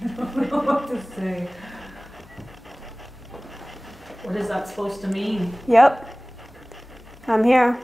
I don't know what to say. What is that supposed to mean? Yep. I'm here.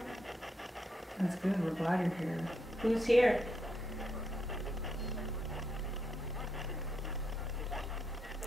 That's good. We're glad you're here. Who's here?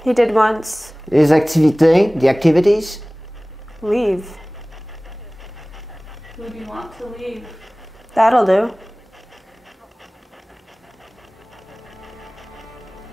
He did once. Les activités. The activities. Leave. Who do you want to leave? That'll do.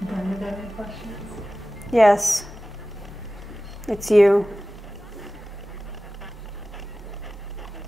Brenda, got any questions? Yes. It's you.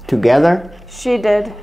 Together. She did.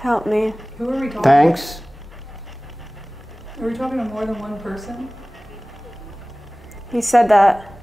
Help me. Who are we talking Thanks. Are we talking to more than one person? He said that.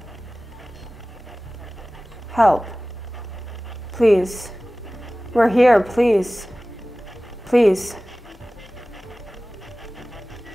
Help. Please. We're here, please. Please.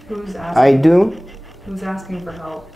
Who's asking? I do. Who's asking for help?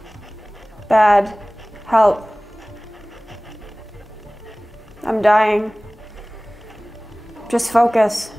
Bad. Help. I'm dying. Just focus.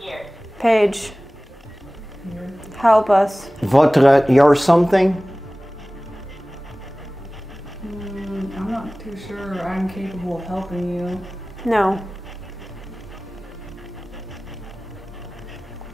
Here. Paige. Help us. Votre, your something? Mm, I'm not too sure I'm capable of helping you. No.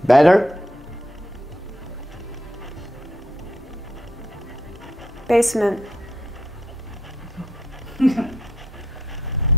Better? Basement.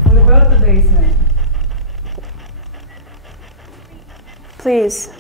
What about the basement? Please.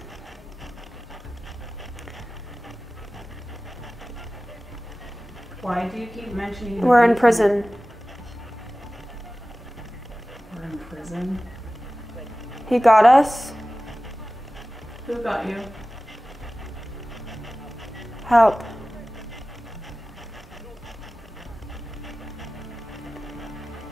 Why do you keep mentioning We're in basement? prison. Prison. He got us. Who got you? Help.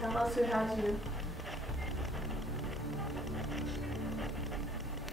Tell us who has you.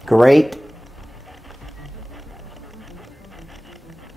Great.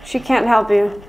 She can't help you.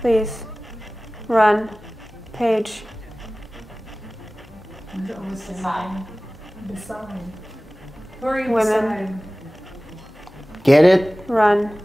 Please. Run. Paige. Why is it always? Beside. Who are you Women. Get it? Run.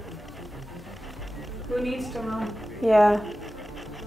Who needs to run? Yeah.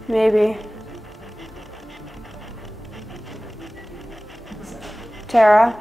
Maybe. Terra.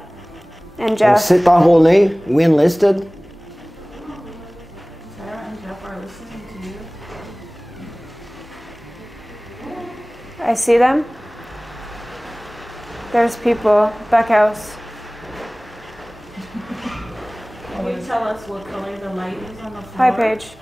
And Jeff. C'est enrôlé, we enlisted. I see them. There's people. Beckhouse. Can you tell us what color the light is on the floor? Hi, Paige.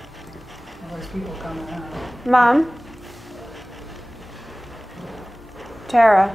There's people coming out. Mom. Terra.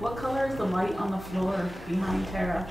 What color is the light on the floor behind Terra?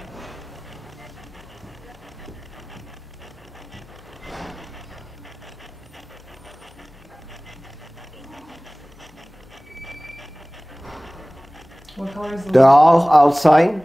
What color is the They're light? all outside.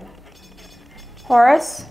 Horace.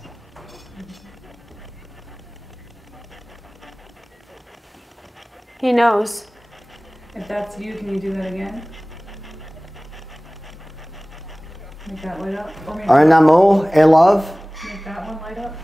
He knows. If that's you, can you do that again? Make that light up. Or make, Un amour love. make that one light up.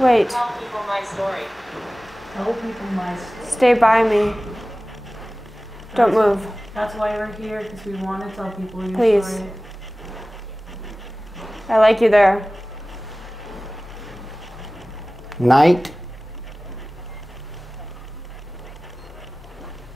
Wait. Tell people my story. Tell people my. Stay by me. Don't move. That's why we're here, because we want to tell people your Please. story. I like you there. Night.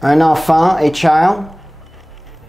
Un enfant, a child.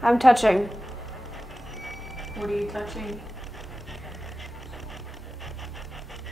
I'm touching. What are you touching?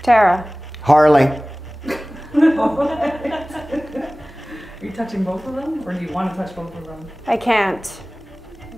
Terra. Harley. Terra. Are you touching both of them, or do you want to touch both of them? I can't.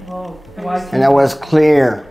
Whoa. Why? And that was clear.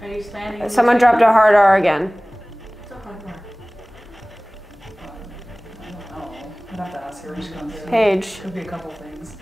Are you standing? Someone dropped a hard R again. It's a hard one. I don't know. I'd have to ask her when she comes in. Paige. Could be a couple things.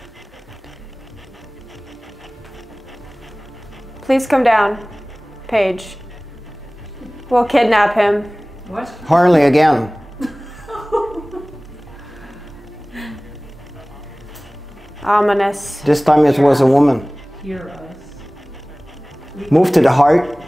Please come down. Paige. We'll kidnap him. What? Harley again. Ominous. This time it was a woman. Hear us. Move to the heart.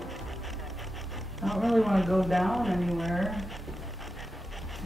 I don't really want to go down anywhere.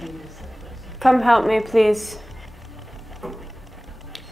Maybe just like this. Come help me, please.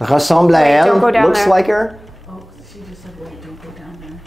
Ressemble à elle. don't go down Looks there. like her. Oh, she just said, wait, don't go down there.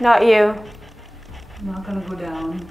Not you. I'm not gonna go down.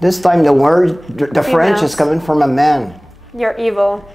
This time the word, the the French is coming from a man. You're evil.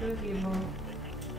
Who's evil?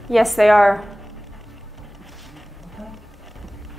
Yes, they are.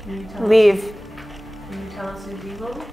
Can you tell Leave. Can you tell us who's evil?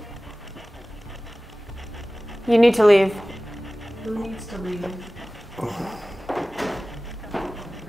You need to leave. Who needs to leave?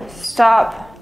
Stop.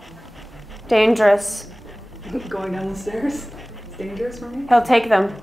Dangerous. Going down the stairs? It's dangerous for me? He'll take them.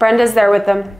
Brenda's there with them.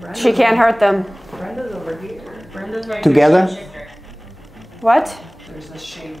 Brenda's She can't hurt them. Brenda's over here. Brenda's right Together? Shifter. What? There's a shape,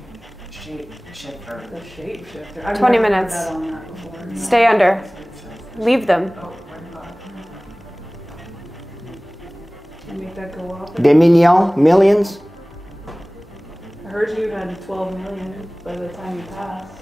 shape shifter. The shapeshifter. I've 20 minutes. that that before. Stay under. Leave them. Oh, where did I- make that go up. Des millions? Millions? I heard you had 12 million by the time you passed.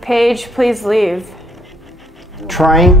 Paige, please leave. Trying?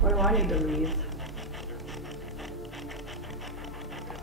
Why do I need to leave?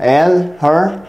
Elle? Her?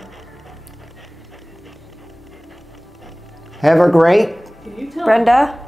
Have a great? Can? Brenda,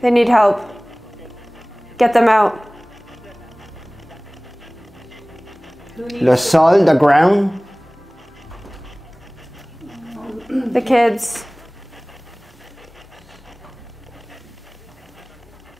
they need help. Get them out. The soil, the ground? The kids.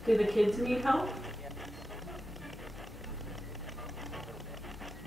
Do the kids need help?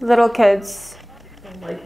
Little kids. The?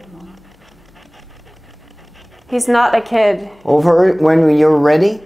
He's not a kid. Over when you're ready?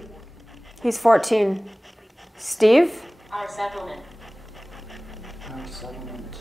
He's 14. Steve? Our settlement. Our settlement.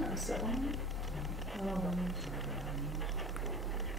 Our settlement? Um,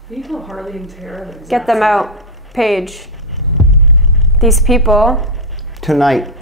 you tell Harley and Terra Get them out. Paige. These people. Tonight.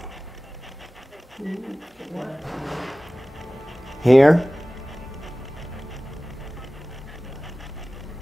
Here?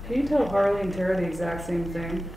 Can you tell Harley and Terra the exact same thing?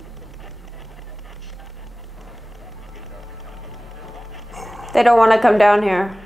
They don't want to come down here.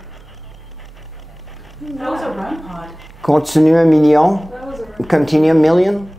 That was a REM pod. Continue a million? That was a Continue a million?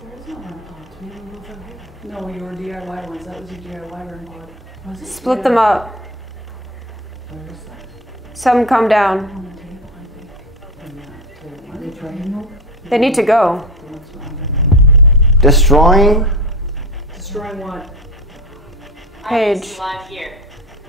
There is no run pods. We have over here. No, your DIY ones. That was your DIY REM pod. Was it? Split them up. Where is that? Some come down. On the table, I think. Are they trying? They need to go. Destroying? Destroying what? Paige. I used Paige. to live here.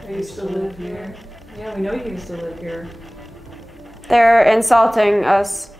I used to live here. Yeah, we know you used to live here. They're insulting us.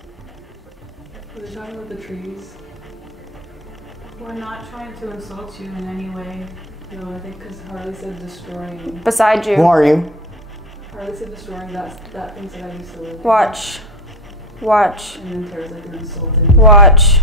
Were they talking about the trees? We're not trying to insult you in any way. No, I think because Harley said destroying. Beside you. Who are you? Harley said destroying that that things that I used to live. in. Watch. Watch. And then Terra's like you're insulting. Watch.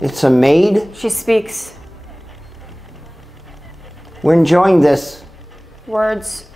It's a maid? She speaks We're enjoying this. words.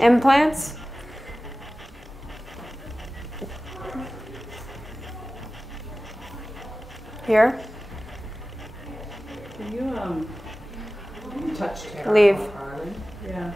Implants? Here? Can you um Touch Terra. Leave. Harley. yeah?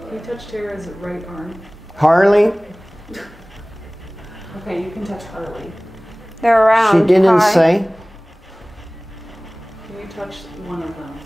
Can you touch Terra's right arm? Harley? Okay, you can touch Harley. They're around. She didn't Hi. say. Can you touch one of them?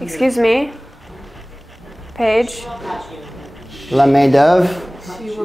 Excuse me? Paige? We'll touch you. La main d'oeuvre?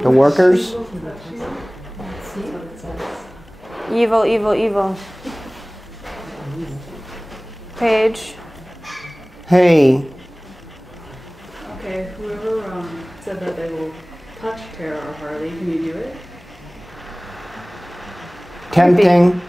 The workers? Evil, evil, evil. Paige? Hey, Okay, whoever um said that they will touch Terra or Harley, can you do it? Tempting.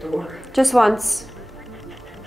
Door. Just once.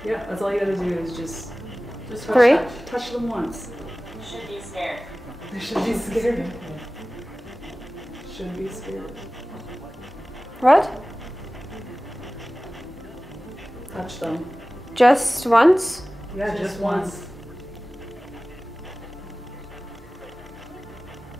Yeah, that's all you gotta do is just just touch, Three? touch, touch them once. Should be scared. They should be scared. Should be scared. What? Touch them. Just once? Yeah, just, once.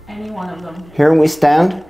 Any one of them. Here we stand.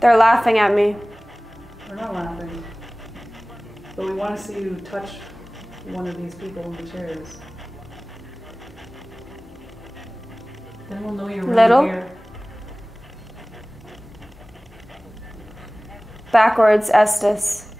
They're laughing at me. We're not laughing. But we want to see you touch one of these people in the chairs. Then we'll know you're really Little? here. Backwards, Estes.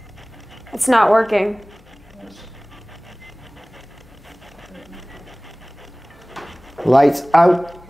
It's not working. Lights out.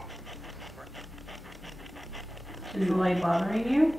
Is the light bothering you?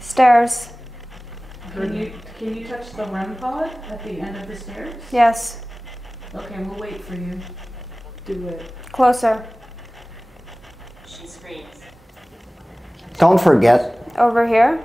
Stairs. Can you can you touch the REM pod at the end of the stairs? Yes. Okay, we'll wait for you. Do it. Closer. She screams. Don't forget. Over here.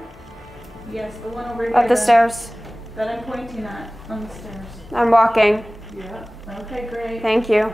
Yes, the one over here. Up the that- stairs that I'm pointing at on the stairs? I'm walking. Yeah. Okay, great. Thank you.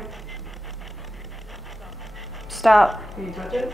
Stop. Can you touch it?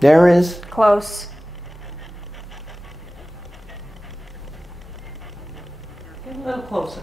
There is. Close. Get a little closer.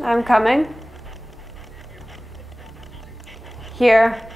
I'm coming. Here.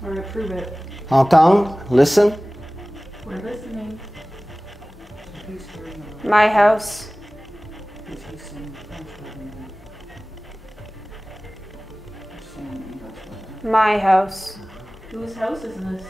We're going to prove it. Entend? listen. We're listening with house. My house. Whose house is this?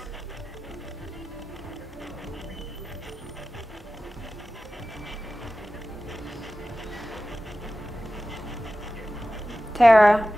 Terra.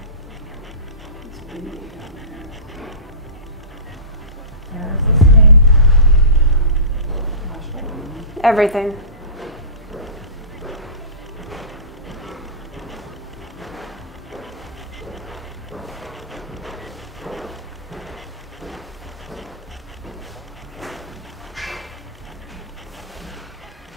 It's windy down there. Terra's listening. Everything.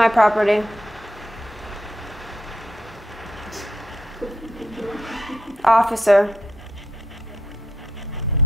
My property. Officer.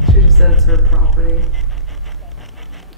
She just said it's her property.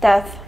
Death.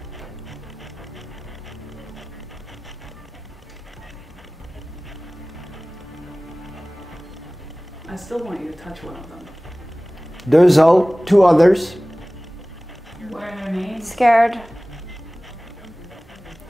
I still want you to touch one of them. Deux autres, two others. What are their names? Scared.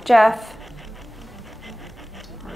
Jeff.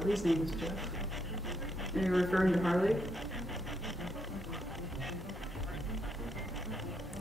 Harley's name is Jeff. Are you referring to Harley?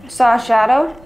Saw a shadow.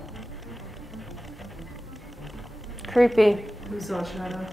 Creepy. Who saw a Shadow?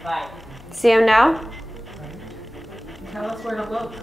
Fine. See him now? Tell us where to look.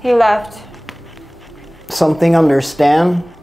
He left. Something understand?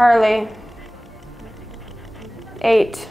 Harley. Eight.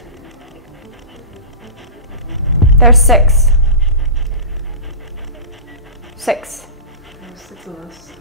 There's six. Six. There's six of us.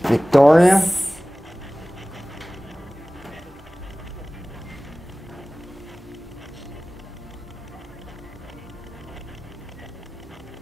Victoria?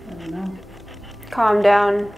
I don't know. Calm down.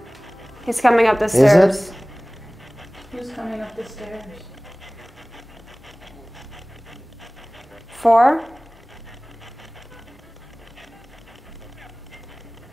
He's coming up the it? stairs. Who's coming up the stairs? Four.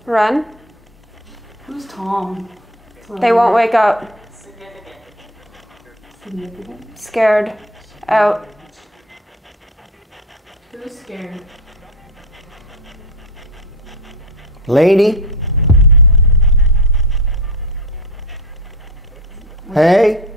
Run. Who's Tom? They won't wake up. Significant. Significant. Scared. Out. Who's scared? Lady? Hey?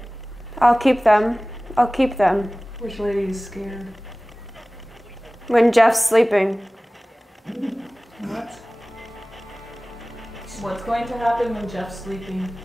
I'll keep them. I'll keep them. Which lady is scared? When Jeff's sleeping. What? What's going to happen when Jeff's sleeping?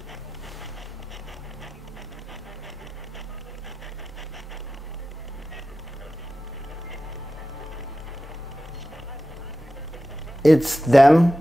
It's them.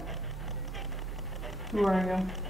Who are you?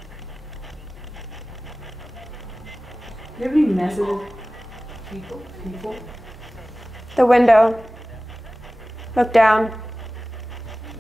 Do you have any messages? People? People? The window. Look down.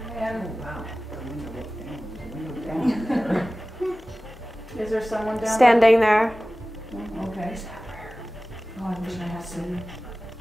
Man. Wow. The window looked down. The window down there. Is there someone down Standing there. there? Okay. Oh, I wish I had seen.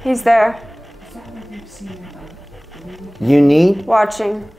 He's there. Is that where they've seen uh. You need? Watching.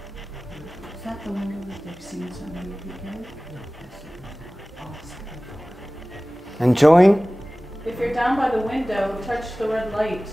Is that the window that they've seen somebody peek in? Second floor. Enjoying? If you're down by the window, touch the red light.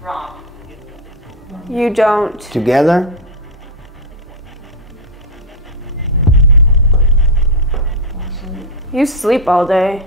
Wrong. You don't. Together? You sleep all day.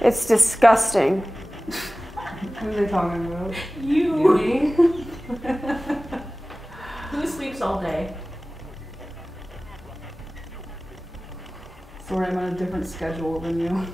It's disgusting. Who are they talking about? You. Me? Who sleeps all day? Sorry, I'm on a different schedule than you.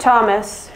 Thomas.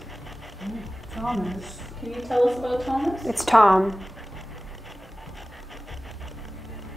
Thomas. Can you tell us about Thomas? It's Tom.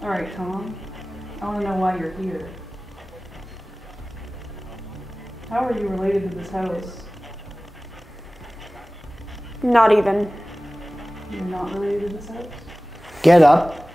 All right, Tom. I want to know why you're here. How are you related to this house? Not even. You're not related to this house? Get up.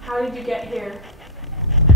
How did you get here?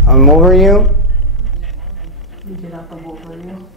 I'm over you. You get up, I'm over you.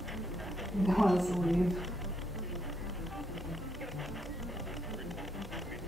You don't want us to leave.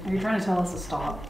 Are you trying to tell us to stop?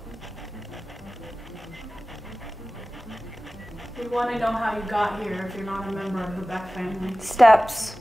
We want to know how you got here if you're not a member of the Beck family. Steps.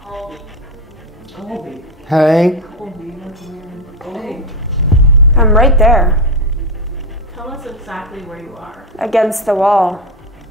Colby. Colby. Hey, Colby, that's weird. Hey, I'm right there, tell us exactly where you are. against the wall.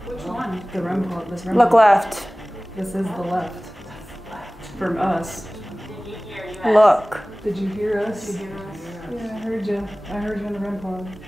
Which one? The REM pod. This REM Look pod. left. This is the left. That's left. From us. Did you hear you Look. Did you hear us? Did you hear us? Yeah, I heard you. I heard you in the REM pod.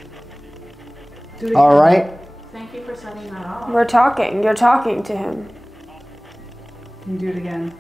Do it all again. right. Thank you for setting that off. We're talking. You're talking to him. Can you do it again?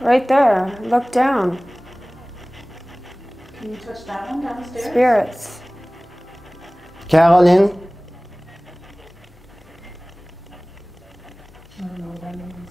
Right there. Look down. Can you touch that one downstairs? Spirits. Caroline, I don't know what that means.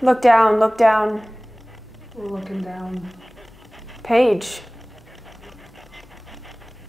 Look down. Look down. We're looking down. Paige.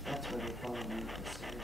That's where they follow me up the stairs.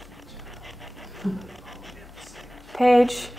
Paige.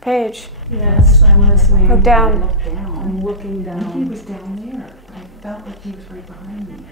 Paige. Yes, I'm listening. Look down. Look down. I'm looking down. He was down there, I felt like he was right behind me.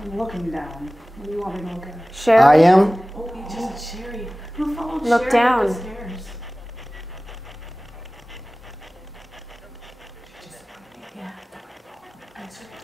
I'm looking down. What do you want me to look at? Oh, Sherri. I am. Oh, it's just Sherri. Who followed Look Sherri down. up the stairs?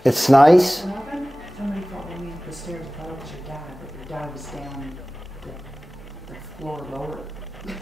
It's nice. Somebody followed me up the stairs, I thought it was your dad, but your dad was down the, the floor lower.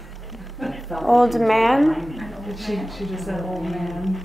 And like Old he was right man? She, she just said old man.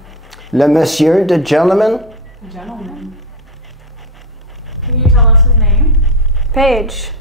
Le monsieur, the gentleman. Gentleman. Can you tell us his name? Paige.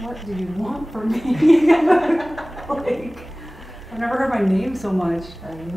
What do you want from me? like, I've never heard my name so much.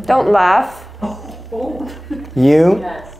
Don't laugh. Oh. You. Yes.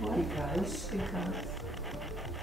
Because Because.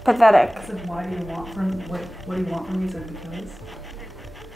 Pathetic. I said, why do you want from, what, what do you want from me? He said, because.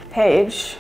Paige.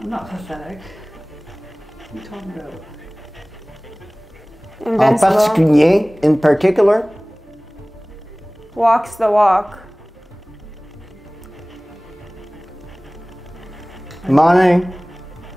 I'm not pathetic. What are you talking about? En Invincible. particulier, in particular. Walks the walk. Money.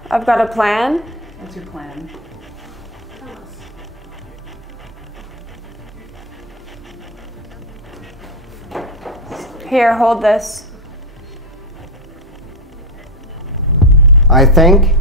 I've got a plan. What's your plan? Here, hold this. I think.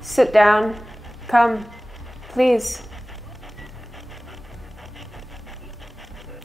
Sit down. Come. Please.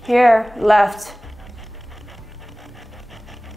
Here, left.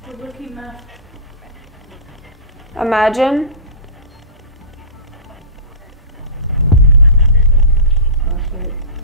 We're looking left. Imagine.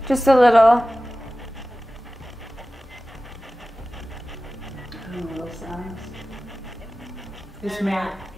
Just a little. I don't what else to ask. It's Matt.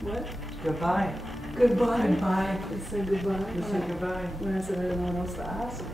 What? goodbye. Goodbye. Goodbye. It said goodbye. You say goodbye. When I said I didn't know what else to ask.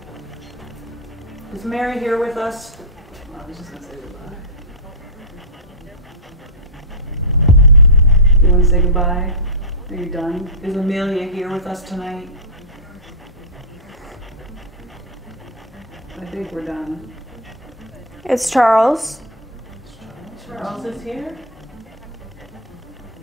Is Mary here with us? I was just gonna say goodbye. You wanna say goodbye? Are you done? Is Amelia here with us tonight? I think we're done. It's Charles. Charles is here?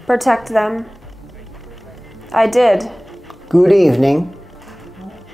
Protect them. I did. Good evening.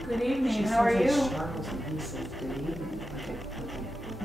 Good evening, how are you? Charles and he says good evening. Okay,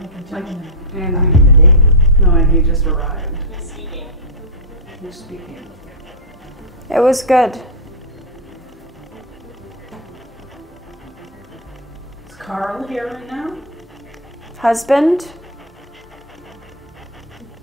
okay. Like, in and, the day, no, and he just arrived. He's speaking. speaking? It was good. Is Karl here right now? Husband?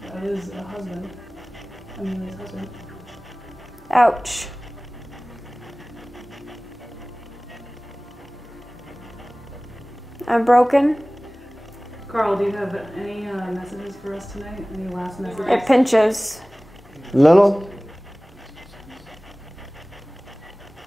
That is a husband. I mean, his husband. Ouch. I'm broken. Karl, do you have any uh, messages for us tonight? Any last messages? It pinches. Little.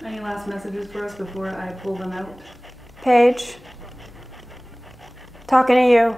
Any last messages for us before I pull them out? Paige. Talking to you.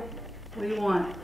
What do you want?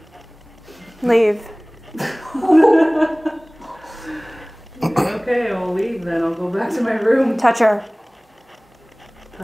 Leave. okay, I'll leave then. I'll go back to my room. Touch her.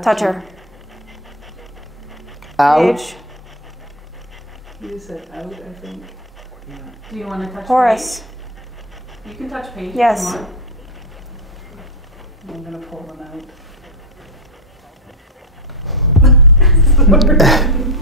Touch her. Out. Paige. You said out, I think. Do you want to touch Horace. Paige? You can touch Paige. if you Yes. I'm gonna pull them out.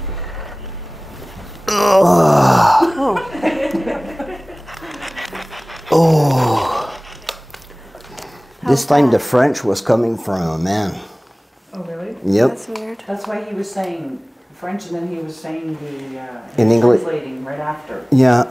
Oh. This time the French was coming from a man. Oh, really? Yep. That's weird. That's why he was saying French and then he was saying the, uh, In English. translating right after. Yeah.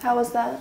How was that?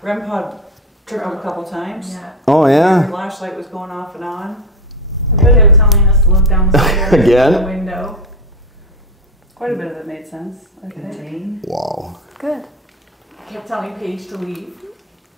Grandpa tripped a couple times. Yeah. Oh The yeah. flashlight was going off and on. I bet they were telling us to look down the stairs. Again? The window. Quite a bit of it made sense, I think. Contain. Wow. Good. I kept telling Paige to leave.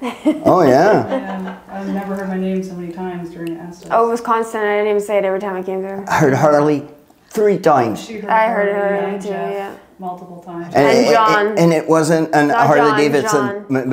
Oh yeah. And I've never heard my name so many times during Estes. Oh, it was constant. I didn't even say it every time I came through. I heard Harley three times. She heard I heard Harley her and too, yeah. Multiple times. And it- it- John. and it wasn't an Not Harley John, Davidson John. m-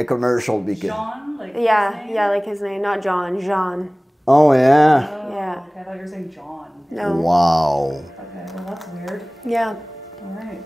uh, commercial because. John, like his Yeah, name? yeah, like his name. Not John, Jean. Oh yeah. Oh, Yeah. Okay, I thought you were saying John. No. Wow. Okay, well that's weird. Yeah. All right,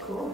cool.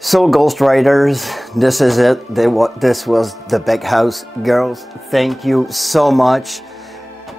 So Ghostwriters, this is it. They, wa- this was the Beck House girls. Thank you so much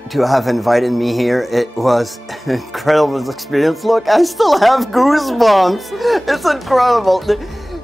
to have invited me here. It was an incredible experience. Look, I still have goosebumps. It's incredible.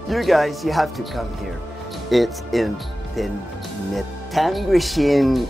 You guys, you have to come here. It's in in Penetanguishene,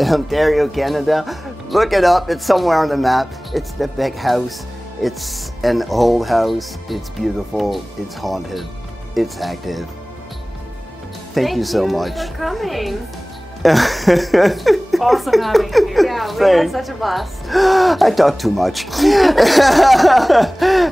Ontario, Canada. Look it up. It's somewhere on the map. It's the Beck House. It's an old house. It's beautiful. It's haunted. It's active. Thank, you so much. for coming. Awesome having you here. Yeah, we Thanks. had such a blast. I talk too much.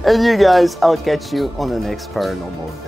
and you guys, I'll catch you on the next paranormal video.